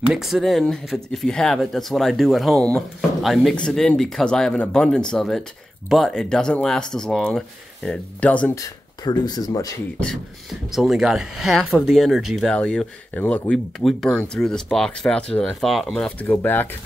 mix it in if, it, if you have it. That's what I do at home. I mix it in because I have an abundance of it, but it doesn't last as long and it doesn't produce as much heat. It's only got half of the energy value. And look, we, we burned through this box faster than I thought. I'm to have to go back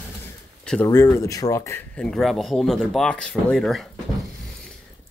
to the rear of the truck and grab a whole nother box for later.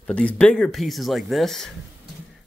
But these bigger pieces like this,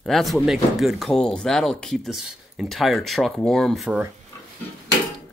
that's what makes good coals. That'll keep this entire truck warm for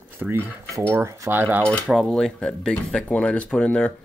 three, four, five hours probably. That big thick one I just put in there.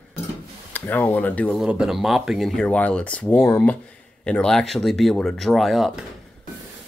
Now I want to do a little bit of mopping in here while it's warm and it'll actually be able to dry up.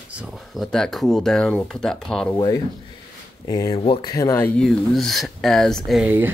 So let that cool down. We'll put that pot away. And what can I use as a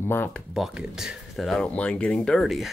mop bucket that I don't mind getting dirty?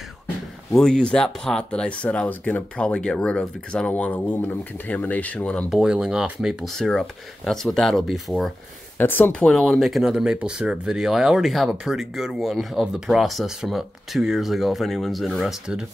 We'll use that pot that I said I was going to probably get rid of because I don't want aluminum contamination when I'm boiling off maple syrup. That's what that'll be for. At some point, I want to make another maple syrup video. I already have a pretty good one of the process from uh, two years ago, if anyone's interested.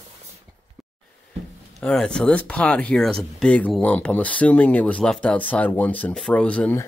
Alright, so this pot here has a big lump. I'm assuming it was left outside once and frozen.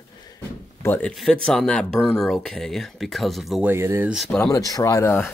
But it fits on that burner okay because of the way it is. But I'm to try to...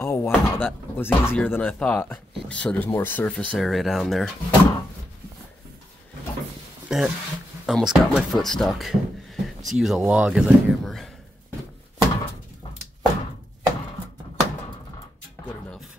Oh wow, that was easier than I thought. So there's more surface area down there. Eh, almost got my foot stuck. Let's use a log as a hammer. Good enough.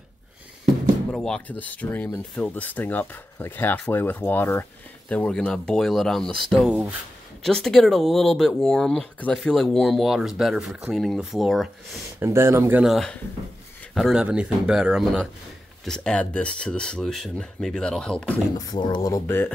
I'm gonna walk to the stream and fill this thing up like halfway with water. Then we're gonna boil it on the stove just to get it a little bit warm because I feel like warm water is better for cleaning the floor. And then I'm gonna, I don't have anything better. I'm gonna just add this to the solution. Maybe that'll help clean the floor a little bit.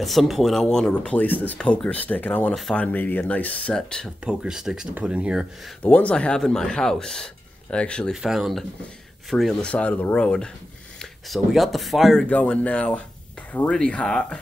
At some point I want to replace this poker stick and I want to find maybe a nice set of poker sticks to put in here. The ones I have in my house I actually found free on the side of the road. So we got the fire going now pretty hot.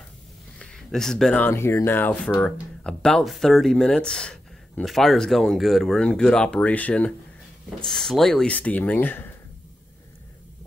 This has been on here now for about 30 minutes, and the fire's going good. We're in good operation. It's slightly steaming.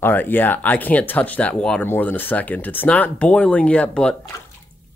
All right, yeah, I can't touch that water more than a second. It's not boiling yet, but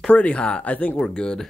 pretty hot. I think we're good.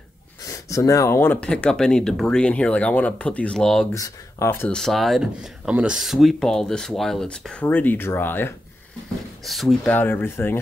So now I want to pick up any debris in here. Like I want to put these logs off to the side. I'm going to sweep all this while it's pretty dry. Sweep out everything.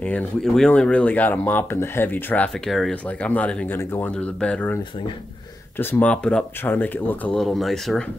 And we, we only really got to mop in the heavy traffic areas. Like, I'm not even going to go under the bed or anything. Just mop it up, try to make it look a little nicer.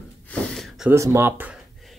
So this mop,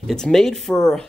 it's made for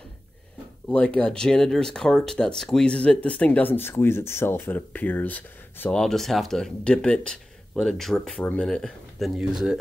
like a janitor's cart that squeezes it. This thing doesn't squeeze itself, it appears. So I'll just have to dip it, let it drip for a minute, then use it.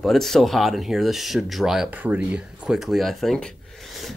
But it's so hot in here, this should dry up pretty quickly, I think.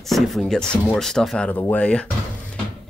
See if we can get some more stuff out of the way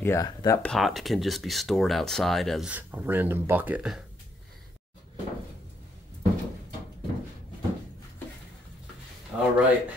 yeah, that pot can just be stored outside as a random bucket. All right,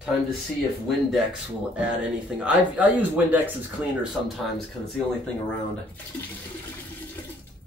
time to see if Windex will add anything. i I use Windex as cleaner sometimes because it's the only thing around.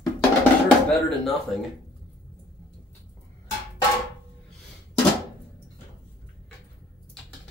Sure better than nothing.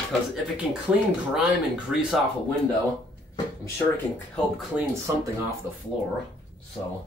Because if it can clean grime and grease off a window, I'm sure it can help clean something off the floor. So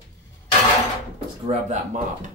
let's grab that mop.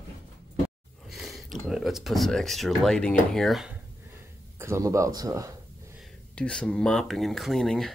All right, let's put some extra lighting in here because I'm about to do some mopping and cleaning.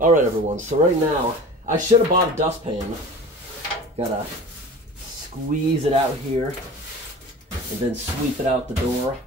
All right, everyone, so right now, I should have bought a dustpan. Gotta squeeze it out here and then sweep it out the door.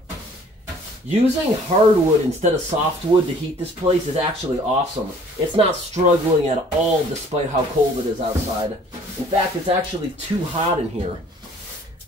Using hardwood instead of softwood to heat this place is actually awesome. It's not struggling at all despite how cold it is outside. In fact, it's actually too hot in here.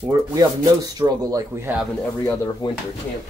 We're, we have no struggle like we have in every other winter camp.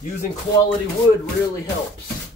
Using quality wood really helps.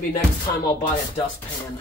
Maybe next time I'll buy a dustpan.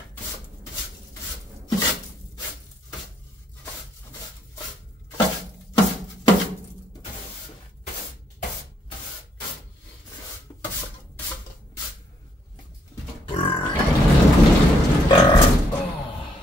Ah.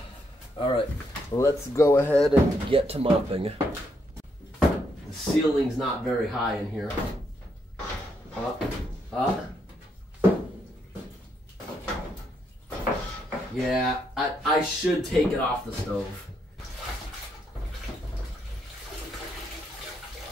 All right, let's go ahead and get to mopping. The ceiling's not very high in here. Up, up. Yeah, I, I should take it off the stove.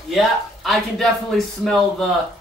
Yeah, I can definitely smell the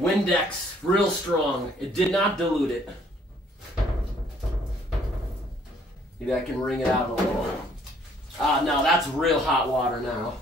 Windex real strong. It did not dilute it. Maybe I can wring it out a little. Ah, no, that's real hot water now.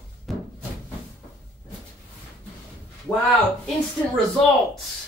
Wow, instant results.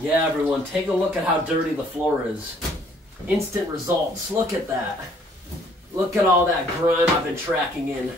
Yeah, everyone, take a look at how dirty the floor is. Instant results. Look at that. Look at all that grime I've been tracking in.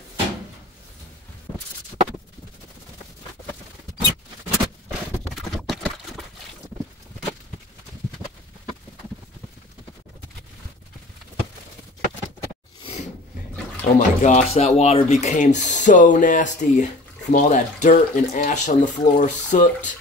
Oh my gosh, that water became so nasty from all that dirt and ash on the floor, soot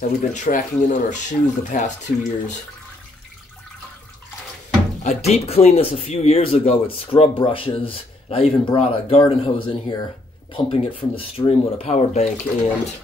that we've been tracking in on our shoes the past two years. I deep cleaned this a few years ago with scrub brushes. And I even brought a garden hose in here, pumping it from the stream with a power bank, and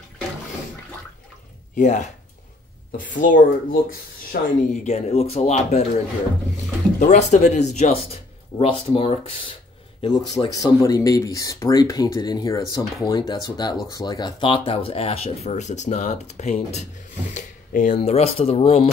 yeah, the floor looks shiny again. It looks a lot better in here. The rest of it is just rust marks. It looks like somebody maybe spray painted in here at some point. That's what that looks like. I thought that was ash at first. It's not. It's paint. And the rest of the room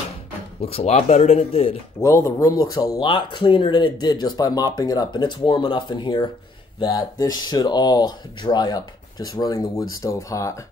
looks a lot better than it did. Well, the room looks a lot cleaner than it did just by mopping it up. And it's warm enough in here that this should all dry up just running the wood stove hot.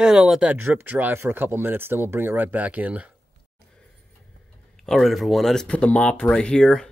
And I'll let that drip dry for a couple minutes, then we'll bring it right back in. All right, everyone, I just put the mop right here.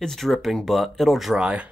It's dripping, but it'll dry.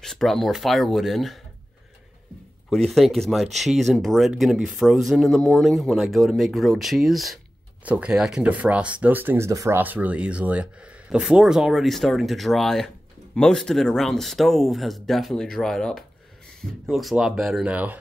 Just brought more firewood in. What do you think? Is my cheese and bread going to be frozen in the morning when I go to make grilled cheese? It's okay, I can defrost. Those things defrost really easily. The floor is already starting to dry. Most of it around the stove has definitely dried up. It looks a lot better now.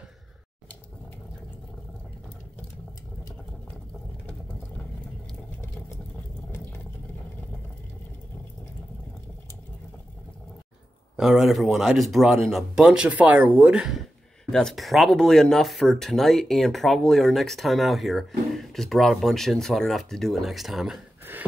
All right, everyone, I just brought in a bunch of firewood. That's probably enough for tonight and probably our next time out here. Just brought a bunch in so I don't have to do it next time.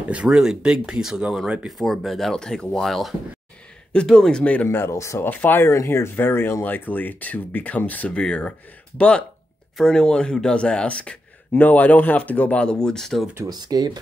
This really big piece will go in right before bed. That'll take a while. This building's made of metal, so a fire in here is very unlikely to become severe. But for anyone who does ask, no, I don't have to go by the wood stove to escape.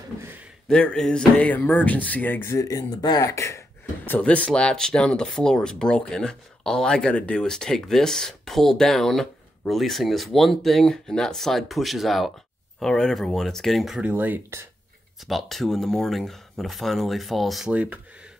There is a emergency exit in the back. So this latch down to the floor is broken. All I gotta do is take this, pull down, releasing this one thing, and that side pushes out. All right, everyone, it's getting pretty late. It's about 2 in the morning. I'm gonna finally fall asleep.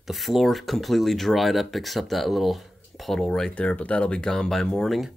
The floor completely dried up except that little puddle right there, but that'll be gone by morning.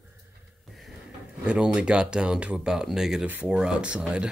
It only got down to about negative four outside.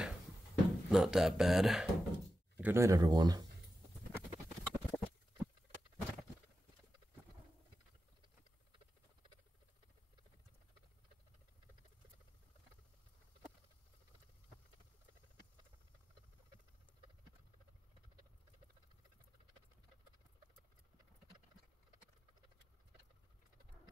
Not that bad. Good night, everyone.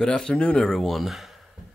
Good afternoon, everyone.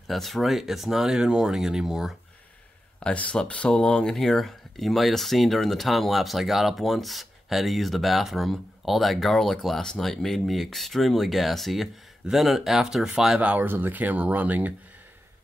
That's right, it's not even morning anymore. I slept so long in here. You might have seen during the time lapse I got up once, had to use the bathroom. All that garlic last night made me extremely gassy. Then, uh, after five hours of the camera running,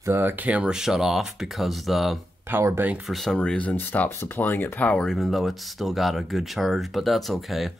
the camera shut off because the power bank, for some reason, stopped supplying it power, even though it's still got a good charge, but that's okay.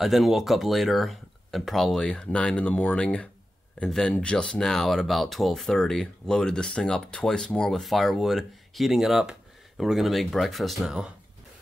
I then woke up later at probably 9 in the morning and then just now at about 12:30 loaded this thing up twice more with firewood, heating it up, and we're to make breakfast now.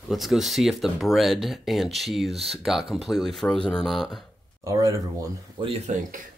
Let's go see if the bread and cheese got completely frozen or not. All right, everyone. What do you think?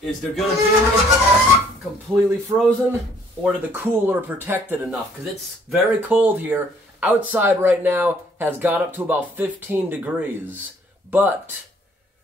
Is there to be completely frozen or did the cooler protect it enough cuz it's very cold here. Outside right now has got up to about 15 degrees. But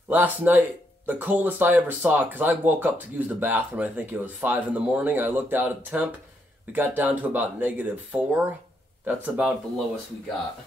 last night the coldest I ever saw, because I woke up to use the bathroom, I think it was 5 in the morning. I looked out at the temp. We got down to about negative 4. That's about the lowest we got.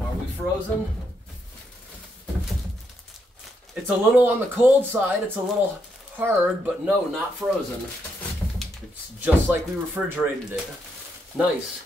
Are we frozen? It's a little on the cold side. It's a little hard, but no, not frozen. It's just like we refrigerated it. Nice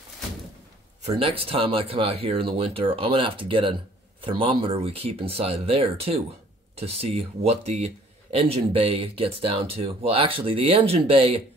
for next time I come out here in the winter, I'm gonna have to get a thermometer we keep inside there too to see what the engine bay gets down to. Well, actually, the engine bay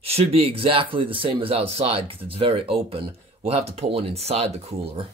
should be exactly the same as outside because it's very open. We'll have to put one inside the cooler.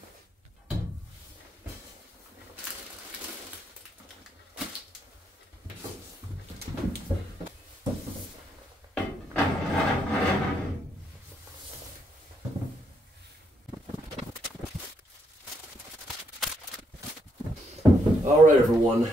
All right, everyone.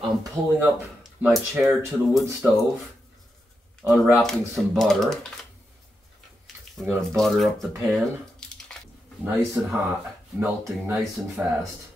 I'm pulling up my chair to the wood stove, unwrapping some butter. We're gonna butter up the pan. Nice and hot, melting nice and fast.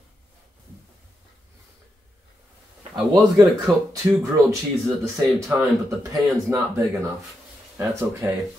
I was gonna cook two grilled cheeses at the same time, but the pan's not big enough. That's okay.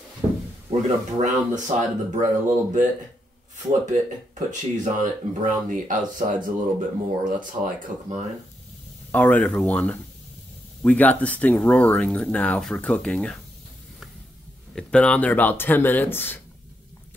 We're gonna brown the side of the bread a little bit flip it, put cheese on it, and brown the outsides a little bit more. That's how I cook mine. All right, everyone. We got this thing roaring now for cooking. It's been on there about 10 minutes.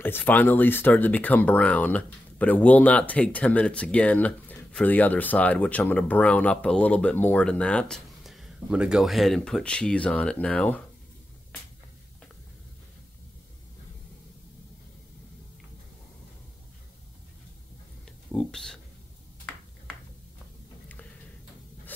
It's finally started to become brown, but it will not take 10 minutes again for the other side, which I'm going to brown up a little bit more than that. I'm going to go ahead and put cheese on it now. Oops.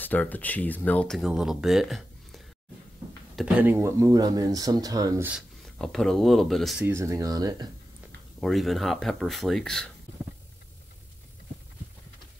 Start the cheese melting a little bit. Depending what mood I'm in, sometimes I'll put a little bit of seasoning on it, or even hot pepper flakes.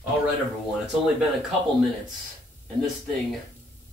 All right, everyone, it's only been a couple minutes, and this thing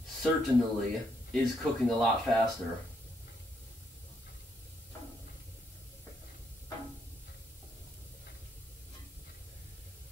certainly is cooking a lot faster.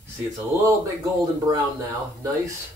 See, it's a little bit golden brown now. Nice.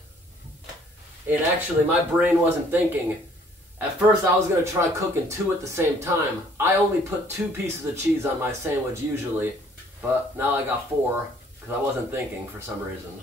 And actually, my brain wasn't thinking. At first, I was going to try cooking two at the same time. I only put two pieces of cheese on my sandwich usually, but now I got four because I wasn't thinking for some reason.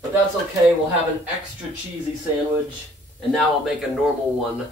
But that's okay. We'll have an extra cheesy sandwich, and now I'll make a normal one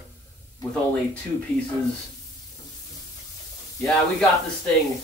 with only two pieces. Yeah, we got this thing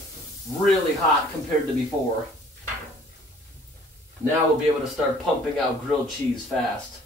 really hot compared to before. Now we'll be able to start pumping out grilled cheese fast.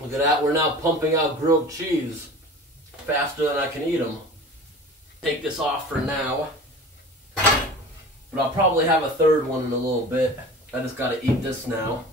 Look at that, we're now pumping out grilled cheese faster than I can eat them. Take this off for now. But I'll probably have a third one in a little bit. I just gotta eat this now.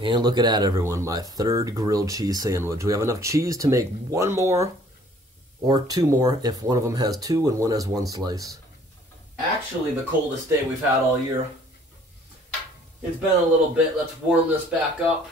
And look at that, everyone, my third grilled cheese sandwich. We have enough cheese to make one more or two more if one of them has two and one has one slice. Actually, the coldest day we've had all year. It's been a little bit. Let's warm this back up.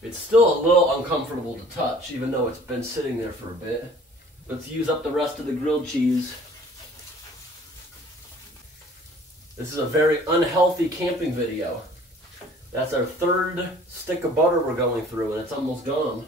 It's still a little uncomfortable to touch, even though it's been sitting there for a bit. Let's use up the rest of the grilled cheese. This is a very unhealthy camping video. That's our third stick of butter we're going through, and it's almost gone.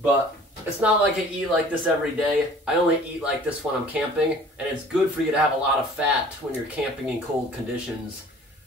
But it's not like I eat like this every day. I only eat like this when I'm camping, and it's good for you to have a lot of fat when you're camping in cold conditions.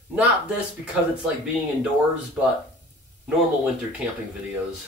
Not this because it's like being indoors, but normal winter camping videos.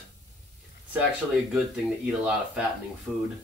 It's actually a good thing to eat a lot of fattening food.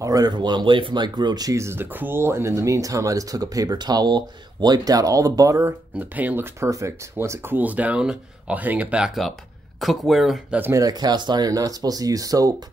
All right, everyone, I'm waiting for my grilled cheeses to cool, and in the meantime, I just took a paper towel, wiped out all the butter, and the pan looks perfect. Once it cools down, I'll hang it back up. Cookware that's made out of cast iron, not supposed to use soap.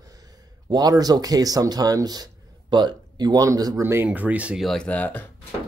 Water's okay sometimes, but you want them to remain greasy like that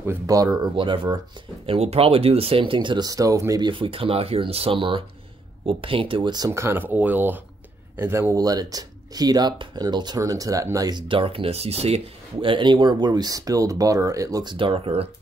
with butter or whatever. And we'll probably do the same thing to the stove, maybe if we come out here in the summer. We'll paint it with some kind of oil, and then we'll let it heat up and it'll turn into that nice darkness. You see, anywhere where we spilled butter, it looks darker.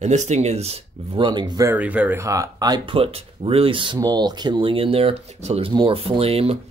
And this thing is running very, very hot. I put really small kindling in there, so there's more flame.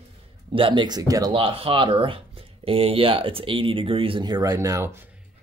That makes it get a lot hotter. And yeah, it's 80 degrees in here right now.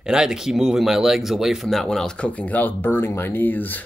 And I had to keep moving my legs away from that when I was cooking, because I was burning my knees.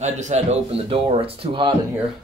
I just had to open the door. It's too hot in here.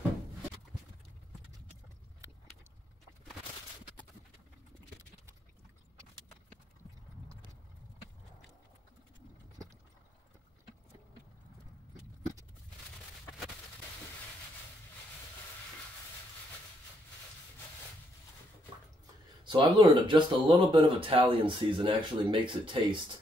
So I've learned that just a little bit of Italian season actually makes it taste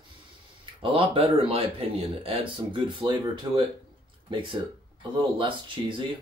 a lot better in my opinion. It adds some good flavor to it, makes it a little less cheesy.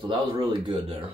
So that was really good there.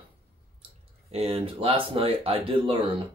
And last night I did learn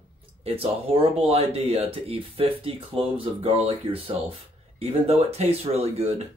it's a horrible idea to eat 50 cloves of garlic yourself. Even though it tastes really good,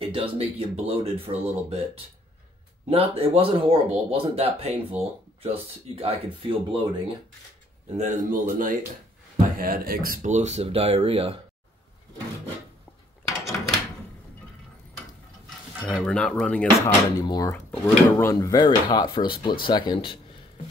it does make you bloated for a little bit. Not, it wasn't horrible, it wasn't that painful, just I could feel bloating. And then in the middle of the night, I had explosive diarrhea. Alright, we're not running as hot anymore, but we're to run very hot for a split second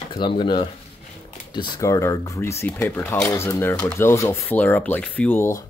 because I'm to discard our greasy paper towels in there, which those will flare up like fuel.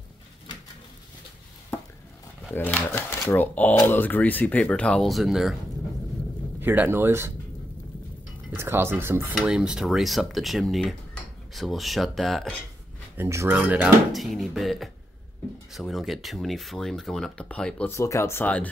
Throw all those greasy paper towels in there. Hear that noise? It's causing some flames to race up the chimney. So we'll shut that and drown it out a teeny bit so we don't get too many flames going up the pipe. Let's look outside,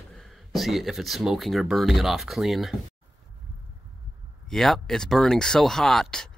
see if it's smoking or burning it off clean. Yep, it's burning so hot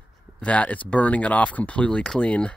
that it's burning it off completely clean.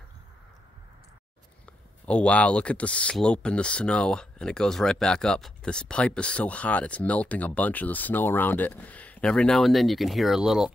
Oh wow, look at the slope in the snow and it goes right back up. This pipe is so hot, it's melting a bunch of the snow around it. And Every now and then you can hear a little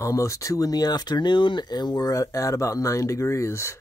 almost 2 in the afternoon and we're at, about 9 degrees.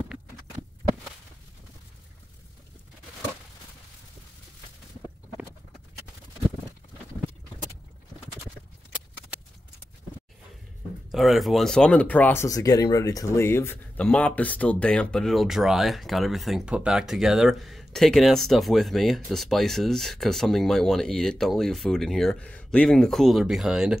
All right, everyone, so I'm in the process of getting ready to leave. The mop is still damp, but it'll dry. Got everything put back together. Taking that stuff with me, the spices, because something might want to eat it. Don't leave food in here. Leaving the cooler behind.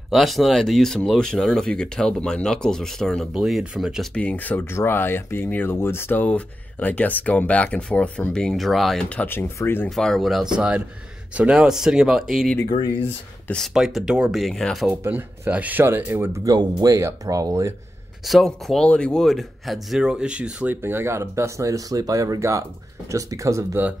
Last night I had to use some lotion. I don't know if you could tell, but my knuckles were starting to bleed from it just being so dry, being near the wood stove, and I guess going back and forth from being dry and touching freezing firewood outside. So now it's sitting about 80 degrees, despite the door being half open. If I shut it, it would go way up probably. So, quality wood, had zero issues sleeping. I got a best night of sleep I ever got just because of the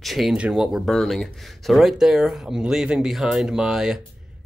change in what we're burning. So right there, I'm leaving behind my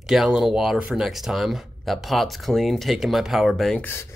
gallon of water for next time. That pot's clean, taking my power banks.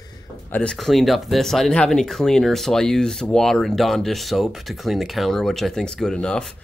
I just cleaned up this. I didn't have any cleaner, so I used water and Dawn dish soap to clean the counter, which I think is good enough.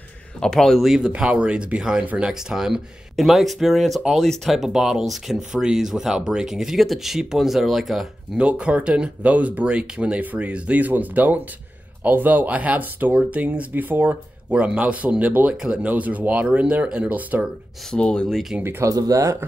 I'll probably leave the Powerades behind for next time. In my experience, all these type of bottles can freeze without breaking. If you get the cheap ones that are like a milk carton, those break when they freeze. These ones don't. Although I have stored things before where a mouse will nibble it because it knows there's water in there and it'll start slowly leaking because of that.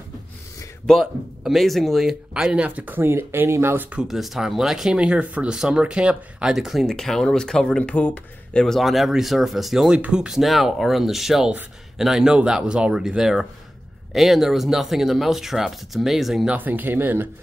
But amazingly, I didn't have to clean any mouse poop this time. When I came in here for the summer camp, I had to clean the counter was covered in poop. It was on every surface. The only poops now are on the shelf, and I know that was already there. And there was nothing in the mouse traps. It's amazing, nothing came in.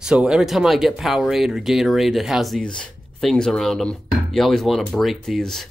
So every time I get Powerade or Gatorade, it has these things around them. You always want to break these,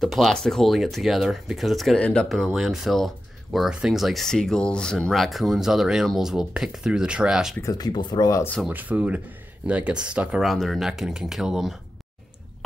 the plastic holding it together, because it's going to end up in a landfill where things like seagulls and raccoons, other animals will pick through the trash because people throw out so much food and that gets stuck around their neck and can kill them.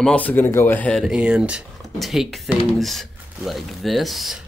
I'm also going to go ahead and take things like this,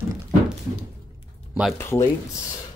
my plates,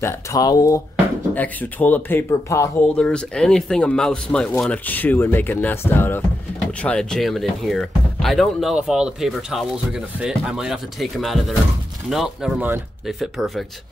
that towel, extra toilet paper, pot holders, anything a mouse might want to chew and make a nest out of. We'll try to jam it in here. I don't know if all the paper towels are gonna fit. I might have to take them out of there. No, never mind. They fit perfect.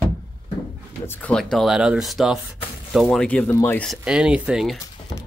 Let's collect all that other stuff. Don't want to give the mice anything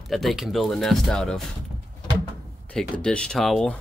that they can build a nest out of. Take the dish towel.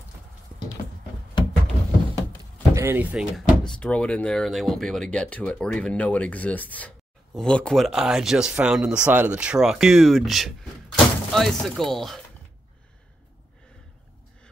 Anything. Just throw it in there and they won't be able to get to it or even know it exists. Look what I just found in the side of the truck. Huge icicle.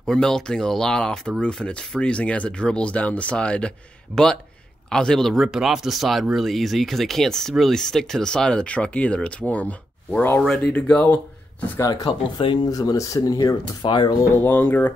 We're melting a lot off the roof and it's freezing as it dribbles down the side. But I was able to rip it off the side really easy because it can't really stick to the side of the truck either. It's warm. We're all ready to go. Just got a couple things. I'm going to sit in here with the fire a little longer.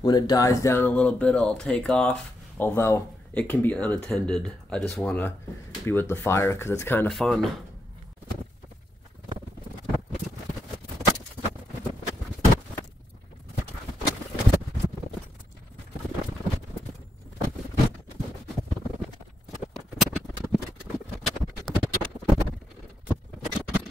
When it dies down a little bit, I'll take off. Although it can be unattended. I just want to be with the fire because it's kind of fun.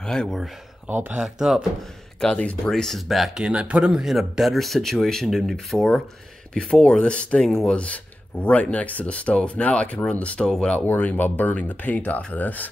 All right, we're all packed up. Got these braces back in. I put them in a better situation than before. Before, this thing was right next to the stove. Now I can run the stove without worrying about burning the paint off of this.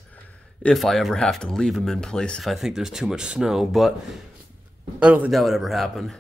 If I ever have to leave them in place, if I think there's too much snow. But I don't think that would ever happen.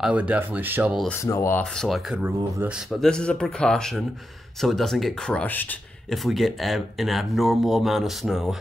I would definitely shovel the snow off so I could remove this. But this is a precaution so it doesn't get crushed if we get ab an abnormal amount of snow.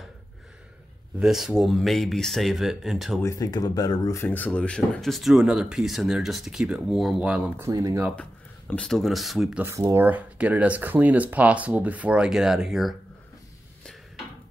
This will maybe save it until we think of a better roofing solution. Just threw another piece in there just to keep it warm while I'm cleaning up. I'm still gonna sweep the floor, get it as clean as possible before I get out of here.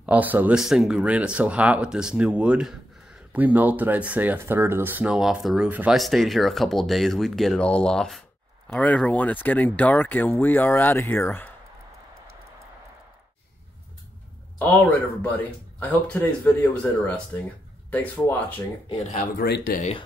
Also, this thing, we ran it so hot with this new wood, we melted, I'd say, a third of the snow off the roof. If I stayed here a couple of days, we'd get it all off. All right, everyone, it's getting dark and we are out of here. All right, everybody. I hope today's video was interesting. Thanks for watching and have a great day.